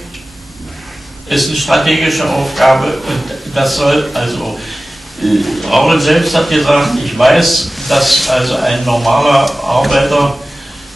ist eine strategische Aufgabe und das soll also äh, Raul selbst hat gesagt, ich weiß, dass also ein normaler Arbeiter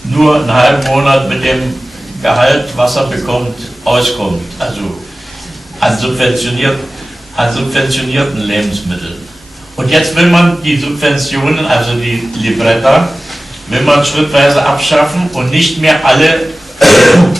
nur einen halben Monat mit dem Gehalt, was er bekommt, auskommt. Also an, subventioniert, an subventionierten Lebensmitteln. Und jetzt will man die Subventionen, also die Libretta, will man schrittweise abschaffen und nicht mehr alle,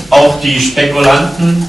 auch die Spekulanten,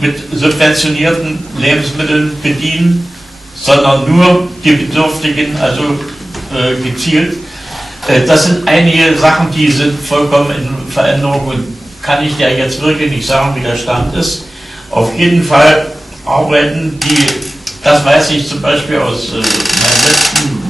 mit subventionierten Lebensmitteln bedienen, sondern nur die Bedürftigen, also äh, gezielt. Äh, Das sind einige Sachen, die sind vollkommen in Veränderung und kann ich dir jetzt wirklich nicht sagen, wie der Stand ist. Auf jeden Fall arbeiten die, das weiß ich zum Beispiel aus äh, meinen letzten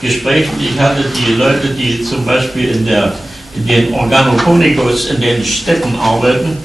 Gesprächen, die ich hatte, die Leute, die zum Beispiel in, der, in den Organokonikos in den Städten arbeiten,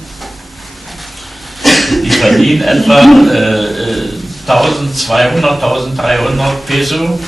die verdienen etwa äh, äh, 1200, 1300 Peso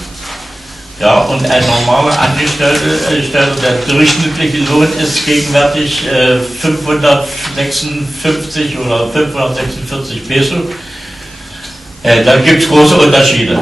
ja, und ein normaler Angestellter, Angestellter, der durchschnittliche Lohn ist gegenwärtig äh, 556 oder 546 Peso. Äh, da gibt es große Unterschiede.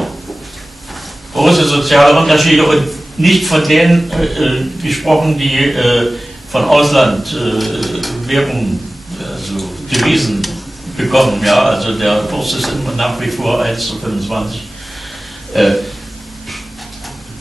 Große soziale Unterschiede und nicht von denen äh, äh, gesprochen, die äh, von Ausland äh, Währung, also Devisen bekommen. Ja, also der Kurs ist immer nach wie vor 1 zu 25. Äh,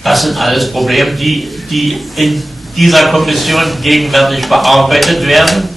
das sind alles Probleme, die, die in dieser Kommission gegenwärtig bearbeitet werden,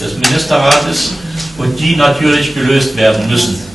des Ministerrates, und die natürlich gelöst werden müssen.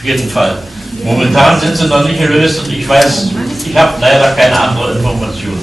Auf jeden Fall. Momentan sind sie noch nicht gelöst und ich weiß, ich habe leider keine andere Information.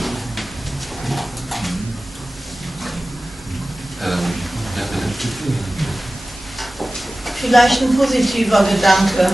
Vielleicht ein positiver Gedanke.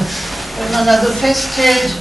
Wenn man also festhält,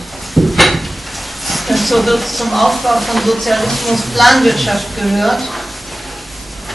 dass so zum Aufbau von Sozialismus Planwirtschaft gehört,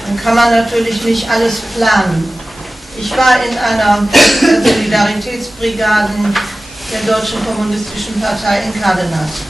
dann kann man natürlich nicht alles planen. Ich war in einer der Solidaritätsbrigaden der Deutschen Kommunistischen Partei in Cardenas.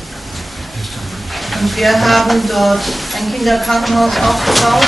Und wir haben dort ein Kinderkrankenhaus aufgebaut.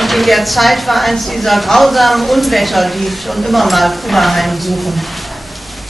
Und in der Zeit war eins dieser grausamen Unwetter, die schon immer mal Kuba heimsuchen.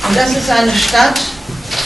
Und das ist eine Stadt,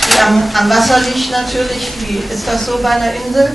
die am, am Wasser liegt natürlich. Wie ist das so bei einer Insel?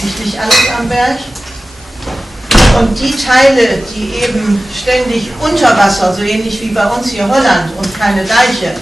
Liegt nicht alles am Berg. Und die Teile, die eben ständig unter Wasser, so ähnlich wie bei uns hier Holland und keine Deiche,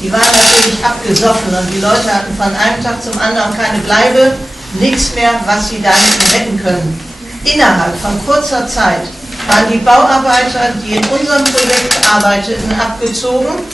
die waren natürlich abgesoffen und die Leute hatten von einem Tag zum anderen keine Bleibe, nichts mehr, was sie da hätten retten können. Innerhalb von kurzer Zeit waren die Bauarbeiter, die in unserem Projekt arbeiteten, abgezogen,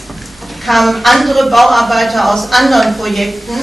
kamen andere Bauarbeiter aus anderen Projekten,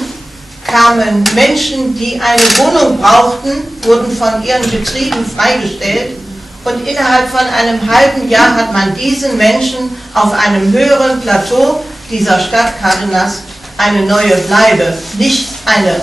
kamen Menschen, die eine Wohnung brauchten, wurden von ihren Betrieben freigestellt. Und innerhalb von einem halben Jahr hat man diesen Menschen auf einem höheren Plateau dieser Stadt Cardenas eine neue Bleibe, nicht eine,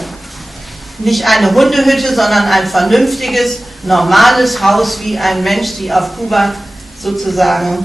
nicht eine Hundehütte, sondern ein vernünftiges, normales Haus, wie ein Mensch, die auf Kuba sozusagen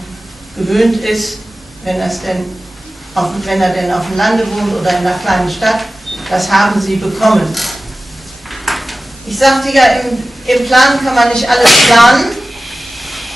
gewöhnt ist, wenn, es denn wenn er denn auf dem Lande wohnt oder in einer kleinen Stadt, das haben sie bekommen. Ich sagte ja, im, im Plan kann man nicht alles planen.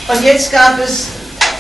Und jetzt gab es,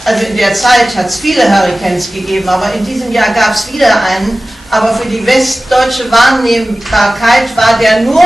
also in der Zeit hat es viele Hurricanes gegeben, aber in diesem Jahr gab es wieder einen. Aber für die westdeutsche Wahrnehmbarkeit war der nur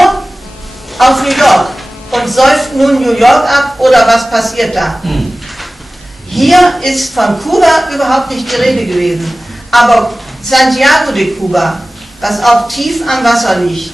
auf New York. Und säuft nun New York ab oder was passiert da? Hier ist von Kuba überhaupt nicht die Rede gewesen. Aber Santiago de Cuba, was auch tief am Wasser liegt,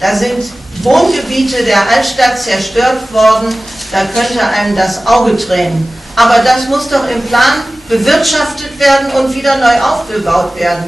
da sind Wohngebiete der Altstadt zerstört worden, da könnte einem das Auge tränen. Aber das muss doch im Plan bewirtschaftet werden und wieder neu aufgebaut werden.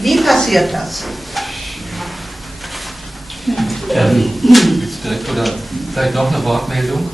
Wie passiert das? Ähm, direkt oder vielleicht noch eine Wortmeldung?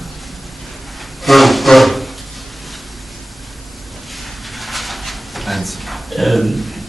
Eins. ähm,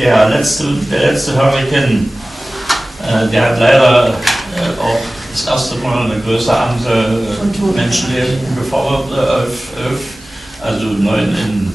der letzte, der letzte Hurrikan, äh, der hat leider äh, auch das erste Mal eine größere Anzahl äh, Menschenleben gefordert, äh, also neun in,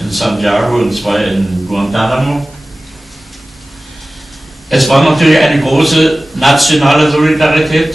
in Santiago und zwei in Guantanamo. Es war natürlich eine große nationale Solidarität.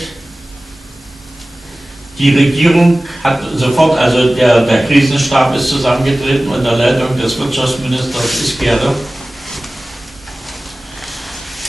Die Regierung hat sofort, also der, der Krisenstab ist zusammengetreten unter Leitung des Wirtschaftsministers Izquierdo.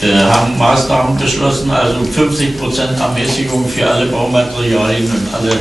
Äh, haben Maßnahmen beschlossen, also 50% Ermäßigung für alle Baumaterialien und alle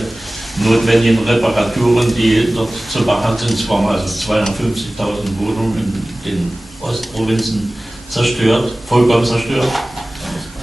notwendigen Reparaturen, die dort zu machen sind. Es waren also 250.000 Wohnungen in den Ostprovinzen zerstört, vollkommen zerstört.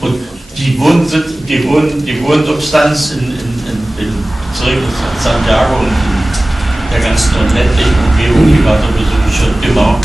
Und die, Wohnsitz, die, Wohn, die Wohnsubstanz in, in, in, in, in Santiago und in der ganzen ländlichen Umgebung, die war sowieso schon immer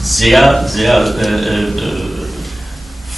sehr, sehr äh, äh,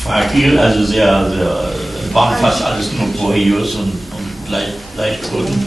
fragil, also sehr, sehr waren fast alles nur Boheios und, und Leicht, Leichtboden.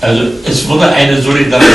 Also es wurde eine Solidarität,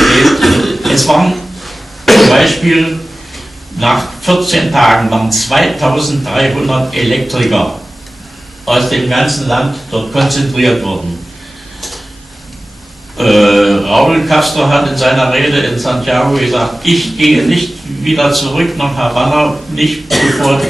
äh, es waren zum Beispiel nach 14 Tagen waren 2300 Elektriker aus dem ganzen Land dort konzentriert worden. Äh, Raul Castro hat in seiner Rede in Santiago gesagt, ich gehe nicht wieder zurück nach Havanna, nicht bevor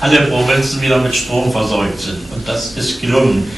alle Provinzen wieder mit Strom versorgt sind. Und das ist gelungen.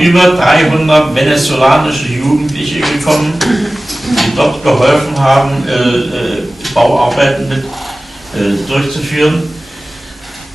Über 300 venezolanische Jugendliche gekommen, die dort geholfen haben, äh, äh, Bauarbeiten mit äh, durchzuführen.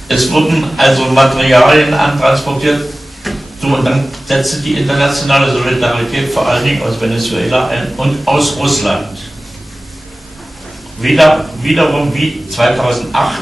Es wurden also Materialien antransportiert, so, und dann setzte die internationale Solidarität vor allen Dingen aus Venezuela ein und aus Russland. Wieder, wiederum wie 2008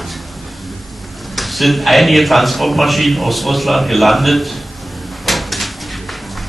sind einige Transportmaschinen aus Russland gelandet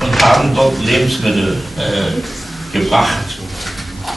und haben dort Lebensmittel äh, gebracht.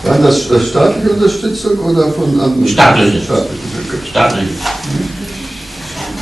Waren das äh, staatliche Unterstützung oder von anderen? Staatliche. Staatliche. Staatlich.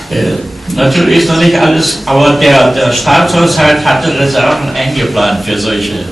Äh, natürlich ist noch nicht alles, aber der, der Staatshaushalt hatte Reserven eingeplant für solche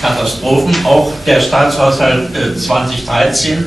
Katastrophen. Auch der Staatshaushalt äh, 2013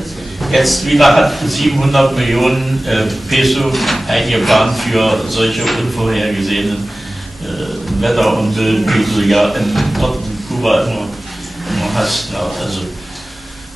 jetzt wieder hat 700 Millionen äh, Peso eingeplant für solche unvorhergesehenen äh, Wetterunbillen, die du ja in, dort in Kuba immer, immer hast. Ja, also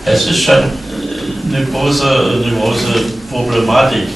es ist schon äh, eine große, eine große Problematik.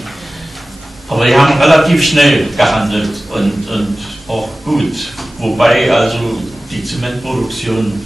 Aber die haben relativ schnell gehandelt und, und auch gut. Wobei also die Zementproduktion,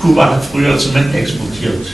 Kuba hat früher Zement exportiert.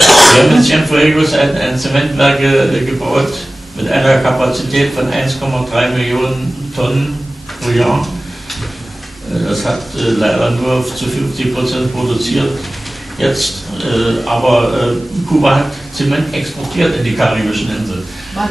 Wir haben in Cienfuegos ein, ein Zementwerk ge, gebaut mit einer Kapazität von 1,3 Millionen Tonnen pro Jahr. Äh, das hat äh, leider nur zu 50 Prozent produziert. Jetzt, äh, aber äh, Kuba hat Zement exportiert in die karibischen Inseln. Wann?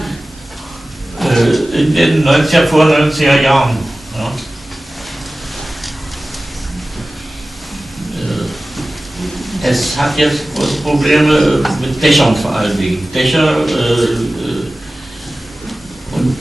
Äh, in den 90er, vor 90er Jahren. Ja. Es hat jetzt große Probleme mit Dächern vor allen Dingen. Dächer äh, äh, und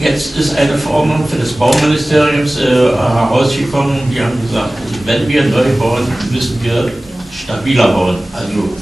jetzt ist eine Verordnung für das Bauministeriums äh, herausgekommen. Die haben gesagt, wenn wir neu bauen, müssen wir stabiler bauen, also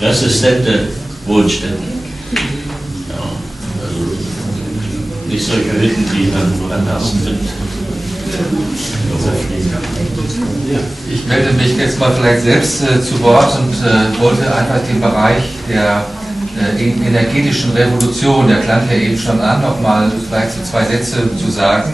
resistente Wohnstätten. Ja, also nicht solche Hütten, die dann ersten Wind Ich melde mich jetzt mal vielleicht selbst äh, zu Wort und äh, wollte einfach den Bereich der äh, en- energetischen Revolution, der klang ja eben schon an, nochmal vielleicht so zwei Sätze zu sagen.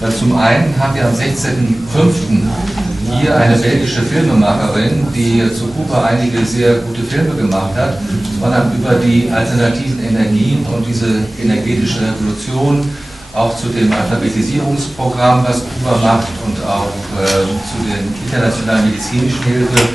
Weil zum einen haben wir am 16.05. hier eine belgische Filmemacherin, die zu Kuba einige sehr gute Filme gemacht hat, sondern über die alternativen Energien und diese energetische Revolution auch zu dem Alphabetisierungsprogramm, was Kuba macht und auch äh, zu den internationalen medizinischen Hilfe,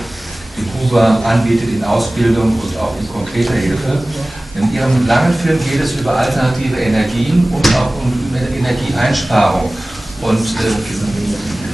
die Kuba anbietet in Ausbildung und auch in konkreter Hilfe. In ihrem langen Film geht es über alternative Energien und auch um Energieeinsparung. Und äh,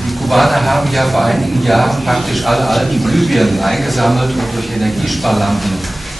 die Kubaner haben ja vor einigen Jahren praktisch alle alten Glühbirnen eingesammelt und durch Energiesparlampen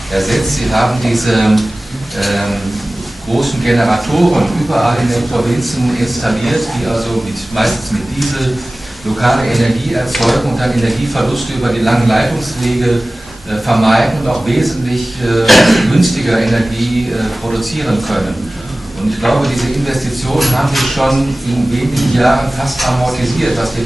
ersetzt. Sie haben diese ähm, großen Generatoren überall in den Provinzen installiert, die also mit, meistens mit Diesel lokale Energie erzeugen und dann Energieverluste über die langen Leitungswege äh, vermeiden und auch wesentlich äh, günstiger Energie äh, produzieren können. Und ich glaube, diese Investitionen haben sich schon in wenigen Jahren fast amortisiert, was wir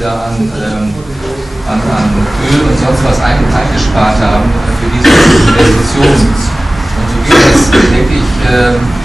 da an, ähm, an, an Öl und sonst was ein, eingespart haben äh, für diese Investitionen. Und so geht es, denke ich,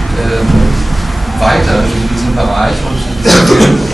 weiter in diesem Bereich und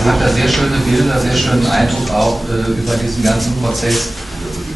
hat da sehr schöne Bilder, sehr schönen Eindruck auch äh, über diesen ganzen Prozess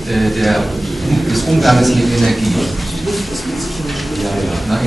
äh, der, des Umgangs mit Energie.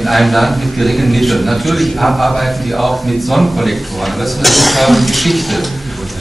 In einem Land mit geringen Mitteln. Natürlich arbeiten die auch mit Sonnenkollektoren, aber das ist eine Geschichte.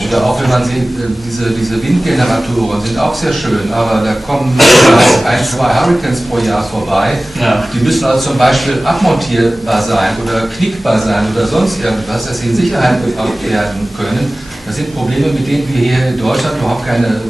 Oder auch wenn man sieht, äh, diese, diese Windgeneratoren sind auch sehr schön, aber da kommen ein, zwei Hurricanes pro Jahr vorbei. Ja. Die müssen also zum Beispiel abmontierbar sein oder knickbar sein oder sonst irgendwas, dass sie in Sicherheit gebracht werden können. Das sind Probleme, mit denen wir hier in Deutschland überhaupt keine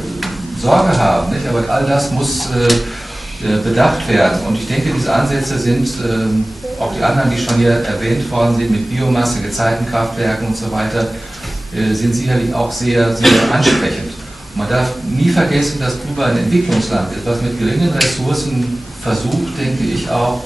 Sorge haben. Nicht? Aber all das muss äh, äh, bedacht werden. Und ich denke, diese Ansätze sind, ähm, auch die anderen, die schon hier erwähnt worden sind, mit Biomasse, Gezeitenkraftwerken und so weiter, äh, sind sicherlich auch sehr, sehr ansprechend. Man darf nie vergessen, dass Kuba ein Entwicklungsland ist, was mit geringen Ressourcen versucht, denke ich auch,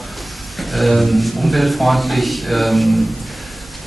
ähm, umweltfreundlich ähm,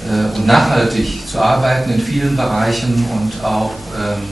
äh, und nachhaltig zu arbeiten in vielen Bereichen und auch ähm,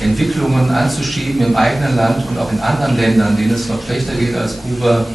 Entwicklungen anzuschieben im eigenen Land und auch in anderen Ländern, denen es noch schlechter geht als Kuba,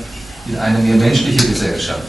in eine mehr menschliche Gesellschaft.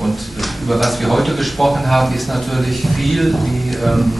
Und äh, über was wir heute gesprochen haben, ist natürlich viel die ähm,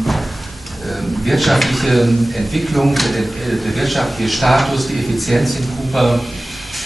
äh, wirtschaftliche Entwicklung, der, der, wirtschaftliche Status, die Effizienz in Kuba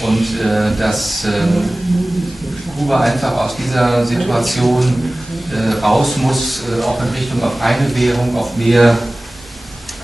und äh, dass äh, Kuba einfach aus dieser Situation äh, raus muss, äh, auch in Richtung auf eine Währung, auf mehr,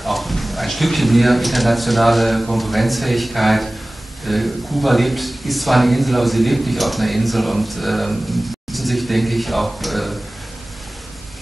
auch ein Stückchen mehr internationale Konkurrenzfähigkeit. Äh, Kuba lebt, ist zwar eine Insel, aber sie lebt nicht auf einer Insel und ähm, sich, denke ich, auch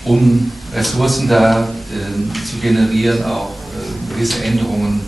um Ressourcen da äh, zu generieren, auch äh, gewisse Änderungen,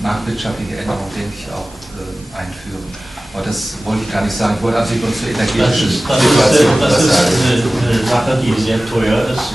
marktwirtschaftliche Änderungen, denke ich, auch äh, einführen. Aber das wollte ich gar nicht sagen. Ich wollte also nur zur energetischen das ist, das das ist eine, eine, Sache, die sehr teuer ist.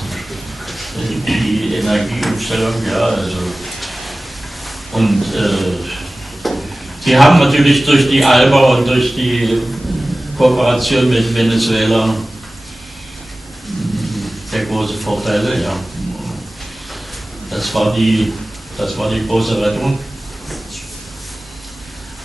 Die Energieumstellung, ja, also. Und äh, Sie haben natürlich durch die ALBA und durch die Kooperation mit Venezuela sehr große Vorteile, ja. Das war die, das war die große Rettung.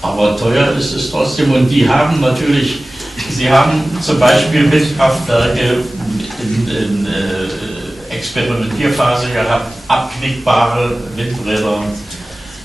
Aber teuer ist es trotzdem und die haben natürlich, sie haben zum Beispiel Windkraftwerke in, in äh, Experimentierphase gehabt, abknickbare Windräder,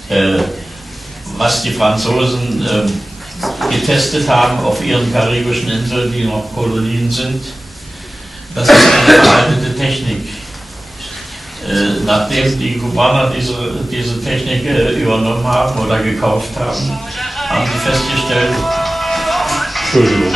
äh, was die Franzosen äh, getestet haben auf ihren karibischen Inseln, die noch Kolonien sind das ist eine veraltete Technik. Äh, nachdem die Kubaner diese, diese Technik äh, übernommen haben oder gekauft haben, haben sie festgestellt, Entschuldigung,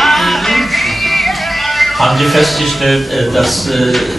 haben sie festgestellt, äh, dass,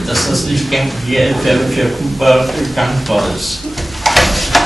dass das nicht für, für Kuba gangbar ist.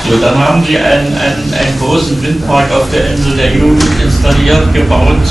So, dann haben sie einen, einen, einen großen Windpark auf der Insel der Jugend installiert, gebaut.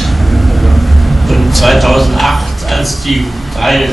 Und 2008, als die drei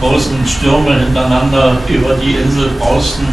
großen Stürme hintereinander über die Insel brausten,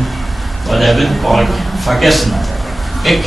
war der Windpark vergessen, weg.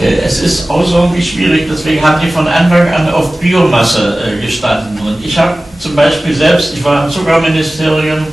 Äh, es ist außerordentlich schwierig, deswegen haben die von Anfang an auf Biomasse äh, gestanden. Und ich habe zum Beispiel selbst, ich war im Zuckerministerium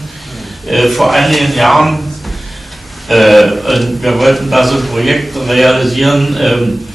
äh, vor einigen Jahren und wir wollten da so ein Projekt realisieren, ähm,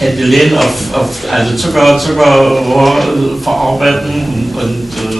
Ethylen auf, auf also Zucker, Zuckerrohr verarbeiten und, und äh,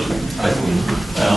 ja.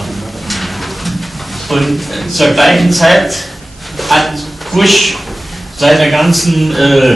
Und zur gleichen Zeit hat Bush seine ganzen, äh,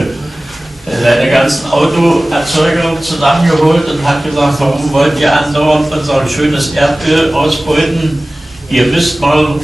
seine ganzen Autoerzeuger zusammengeholt und hat gesagt, warum wollt ihr andauernd unser schönes Erdöl ausbeuten? Ihr müsst mal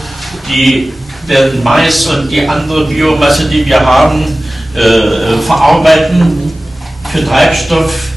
die, den Mais und die andere Biomasse, die wir haben, äh, verarbeiten für Treibstoff.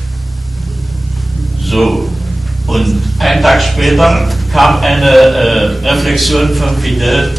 So, und einen Tag später kam eine äh, Reflexion von Fidel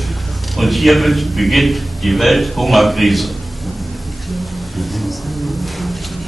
und hiermit beginnt die Welthungerkrise.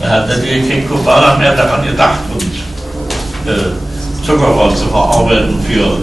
Da hat natürlich kein Kubaner mehr daran gedacht, und, äh, Zuckerrohr zu verarbeiten, für,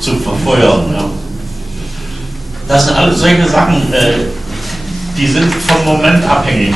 zu verfeuern. Ja. Das sind alles solche Sachen, äh, die sind vom Moment abhängig.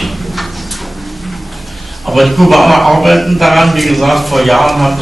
Aber die Kubaner arbeiten daran, wie gesagt, vor Jahren haben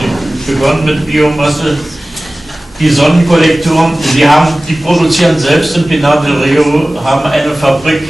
sie begonnen mit Biomasse. Die Sonnenkollektoren, die, haben, die produzieren selbst in Pinar del Rio, haben eine Fabrik,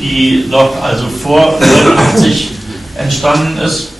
die noch also vor 1980 entstanden ist.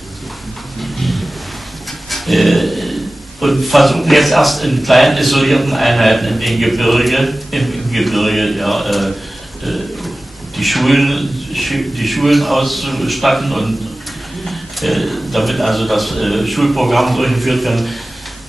Äh, und versuchen jetzt erst in kleinen isolierten Einheiten in den Gebirge, im, im Gebirge ja, äh, äh die Schulen, die Schulen auszustatten und äh, damit also das äh, Schulprogramm durchgeführt wird.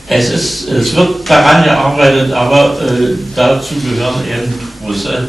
Es, ist, es wird daran gearbeitet, aber äh, dazu gehören eben große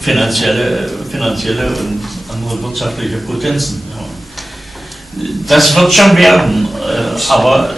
finanzielle, finanzielle und andere wirtschaftliche Potenzen. Ja. Das wird schon werden, äh, aber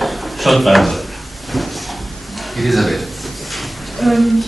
schon weiter. Elisabeth. Ähm,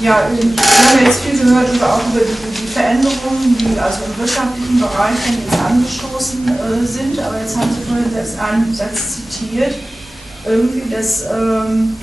Ja, wir haben jetzt viel gehört über, auch über die, die Veränderungen, die also im wirtschaftlichen Bereich dann jetzt angestoßen äh, sind. Aber jetzt haben Sie vorhin selbst einen Satz zitiert, irgendwie, dass ähm,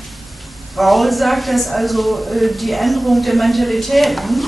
Raul sagt, dass also äh, die Änderung der Mentalitäten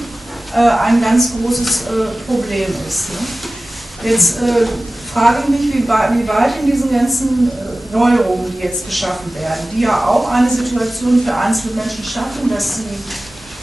äh, ein ganz großes äh, Problem ist. Ne? Jetzt äh, frage ich mich, wie, weit- wie weit in diesen ganzen äh, Neuerungen, die jetzt geschaffen werden, die ja auch eine Situation für Einzelmenschen schaffen, dass sie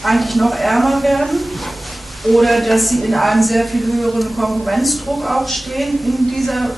eigentlich noch ärmer werden oder dass sie in einem sehr viel höheren Konkurrenzdruck auch stehen in dieser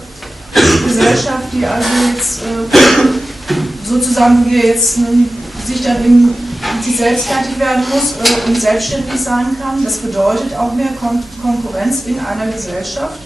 Gesellschaft, die also jetzt äh, sozusagen wie wir jetzt sich dann in sich selbst fertig werden muss äh, und selbstständig sein kann. Das bedeutet auch mehr Kon Konkurrenz in einer Gesellschaft.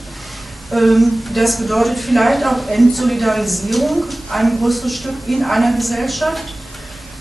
Ähm, Das bedeutet vielleicht auch Entsolidarisierung, ein größeres Stück in einer Gesellschaft.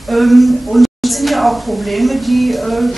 Ähm, Und das sind ja auch Probleme, die äh,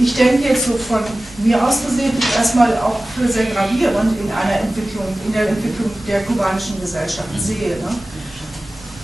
ich denke jetzt so von mir aus gesehen erstmal auch für sehr gravierend in einer Entwicklung, in der Entwicklung der kubanischen Gesellschaft sehe. Ne?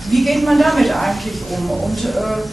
Wie geht man damit eigentlich um? Und äh,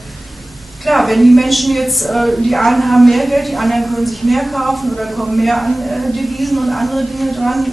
klar, wenn die Menschen jetzt, äh, die einen haben mehr Geld, die anderen können sich mehr kaufen oder kommen mehr an äh, Devisen und andere Dinge dran,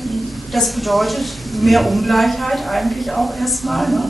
das bedeutet mehr Ungleichheit eigentlich auch erstmal. Ne?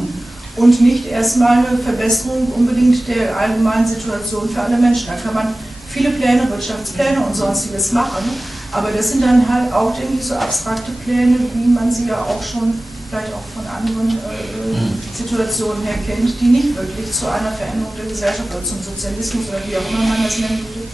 Und nicht erstmal eine Verbesserung unbedingt der allgemeinen Situation für alle Menschen. Da kann man viele Pläne, Wirtschaftspläne und sonstiges machen, aber das sind dann halt auch, denke ich, so abstrakte Pläne, wie man sie ja auch schon vielleicht auch von anderen äh, Situationen her kennt, die nicht wirklich zu einer Veränderung der Gesellschaft oder zum Sozialismus oder wie auch immer man das nennen würde,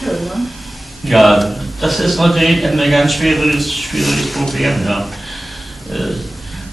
führen. Ne? Ja, das ist natürlich ein ganz schwieriges, schwieriges Problem. Ja. Äh,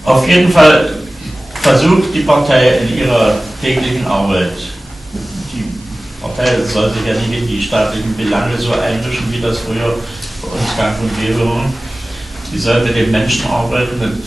Auf jeden Fall versucht die Partei in ihrer täglichen Arbeit, die Partei soll sich ja nicht in die staatlichen Belange so einmischen, wie das früher bei uns gang und gäbe war. Sie soll mit den Menschen arbeiten und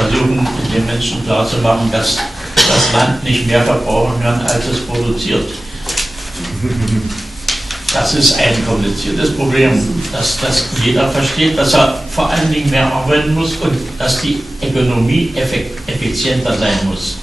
versuchen, den Menschen klarzumachen, dass das Land nicht mehr verbrauchen kann, als es produziert. Das ist ein kompliziertes Problem, dass, dass jeder versteht, dass er vor allen Dingen mehr arbeiten muss und dass die Ökonomie effizienter sein muss.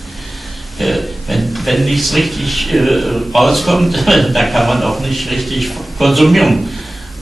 Äh, wenn, wenn nichts richtig äh, rauskommt, dann kann man auch nicht richtig konsumieren.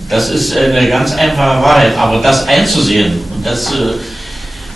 Das ist eine ganz einfache Wahrheit, aber das einzusehen und das äh,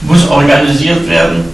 muss organisiert werden.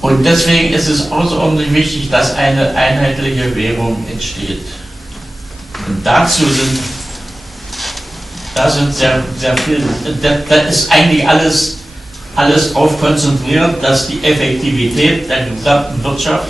Und deswegen ist es außerordentlich wichtig, dass eine einheitliche Währung entsteht. Und dazu sind, da sind sehr, sehr viel, da, da ist eigentlich alles, alles darauf konzentriert, dass die Effektivität der gesamten Wirtschaft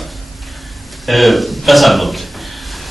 äh, besser wird.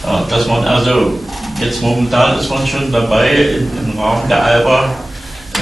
Ja, dass man also, jetzt momentan ist man schon dabei, im, Rahmen der ALBA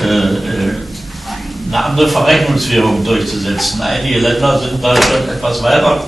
eine andere Verrechnungswährung durchzusetzen. Einige Länder sind da schon etwas weiter,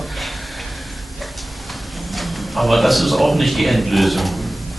aber das ist auch nicht die Endlösung.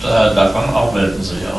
Da, daran arbeiten sie ja.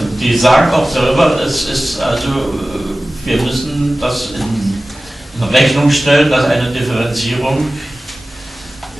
Und die sagen auch selber, es ist also, äh, wir müssen das in, in Rechnung stellen, dass eine Differenzierung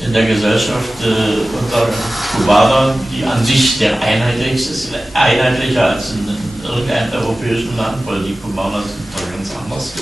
in der Gesellschaft äh, unter Kubanern, die an sich sehr einheitlich ist, einheitlicher als in, in irgendeinem europäischen Land, weil die Kubaner sind da ganz anders.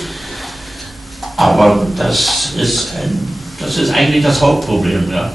Aber das ist, ein, das ist eigentlich das Hauptproblem, ja.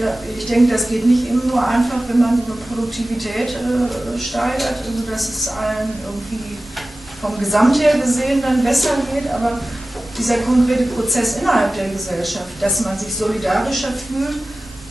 Ja, ich denke, das geht nicht immer nur einfach, wenn man die Produktivität äh, steigert, also dass es allen irgendwie vom Gesamther gesehen dann besser geht, aber dieser konkrete Prozess innerhalb der Gesellschaft, dass man sich solidarischer fühlt,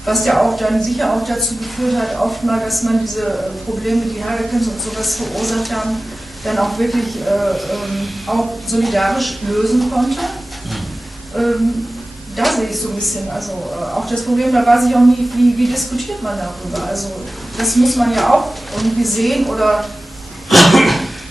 was ja auch dann sicher auch dazu geführt hat, oft mal, dass man diese äh, Probleme, die Hurricanes und sowas verursacht haben, dann auch wirklich äh, ähm, auch solidarisch lösen konnte. Ähm, da sehe ich so ein bisschen, also äh, auch das Problem, da weiß ich auch nie, wie, wie diskutiert man darüber. Also das muss man ja auch irgendwie sehen oder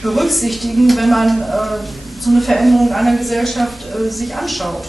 berücksichtigen, wenn man äh, so eine Veränderung einer Gesellschaft äh, sich anschaut.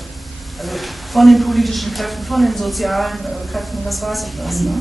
Also von den politischen Kräften, von den sozialen äh, Kräften, was weiß ich was. Ne?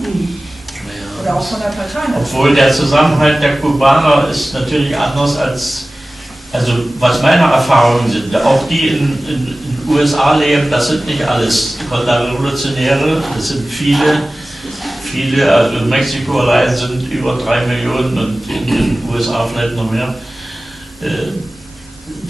Oder auch von der Partei. Obwohl der Zusammenhalt der Kubaner ist natürlich anders als, also was meine Erfahrungen sind, auch die in den USA leben, das sind nicht alles Konterrevolutionäre, das sind viele, viele, also in Mexiko allein sind über drei Millionen und in den USA vielleicht noch mehr.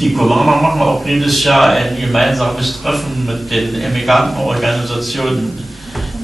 Die Kubaner machen auch jedes Jahr ein gemeinsames Treffen mit den Emigrantenorganisationen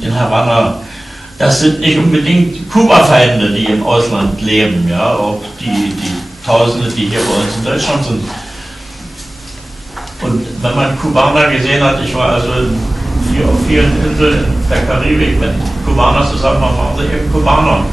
in Havanna, das sind nicht unbedingt Kuba-Feinde, die im Ausland leben, ja, auch die, die Tausende, die hier bei uns in Deutschland sind. Und wenn man Kubaner gesehen hat, ich war also hier auf vielen Inseln der Karibik, wenn Kubaner zusammen waren sie eben Kubaner.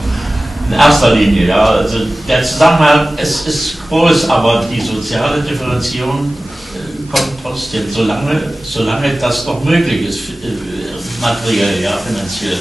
In erster Linie, ja. Also der Zusammenhang es ist groß, aber die soziale Differenzierung äh, kommt trotzdem, solange, solange das doch möglich ist, äh, materiell, ja, finanziell.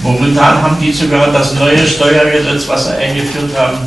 Momentan haben die sogar das neue Steuergesetz, was sie eingeführt haben,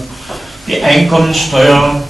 die Einkommensteuer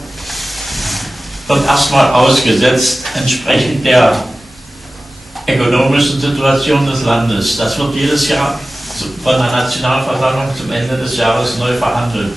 wird erstmal ausgesetzt, entsprechend der ökonomischen Situation des Landes. Das wird jedes Jahr von der Nationalversammlung zum Ende des Jahres neu verhandelt.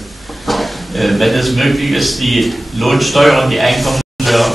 Äh, wenn es möglich ist, die Lohnsteuer und die Einkommensteuer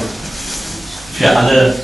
für alle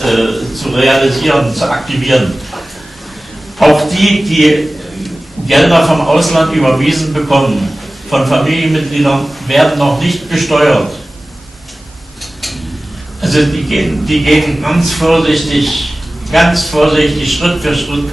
äh, zu realisieren, zu aktivieren. Auch die, die Gelder vom Ausland überwiesen bekommen, von Familienmitgliedern, werden noch nicht besteuert. Also die gehen, die gehen ganz vorsichtig, ganz vorsichtig, Schritt für Schritt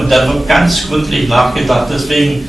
und da wird ganz gründlich nachgedacht. Deswegen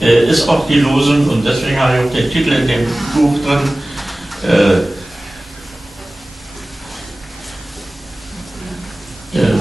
äh, ist auch die Losung und deswegen habe ich auch den Titel in dem Buch drin. Äh, äh,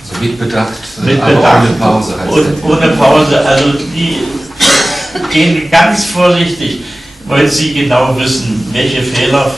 also mitbedacht, mit aber Bedacht ohne Pause heißt und ohne Pause. Also die gehen ganz vorsichtig, weil sie genau wissen, welche Fehler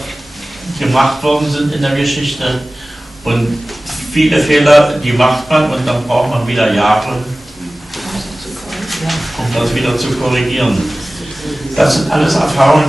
gemacht worden sind in der Geschichte. Und viele Fehler, die macht man und dann braucht man wieder Jahre, um das wieder zu korrigieren. Das sind alles Erfahrungen,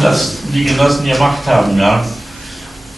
die die Genossen gemacht haben. Ja.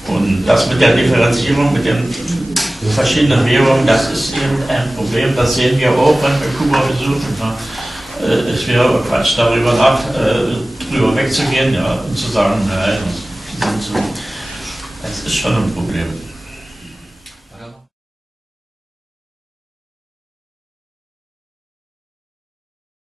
Und das mit der Differenzierung, mit den verschiedenen Währungen, das ist eben ein Problem. Das sehen wir auch, wenn wir Kuba besuchen. Ja. Äh, es wäre Quatsch, darüber nach, äh, drüber wegzugehen ja, und zu sagen, nein. Das ist schon ein Problem.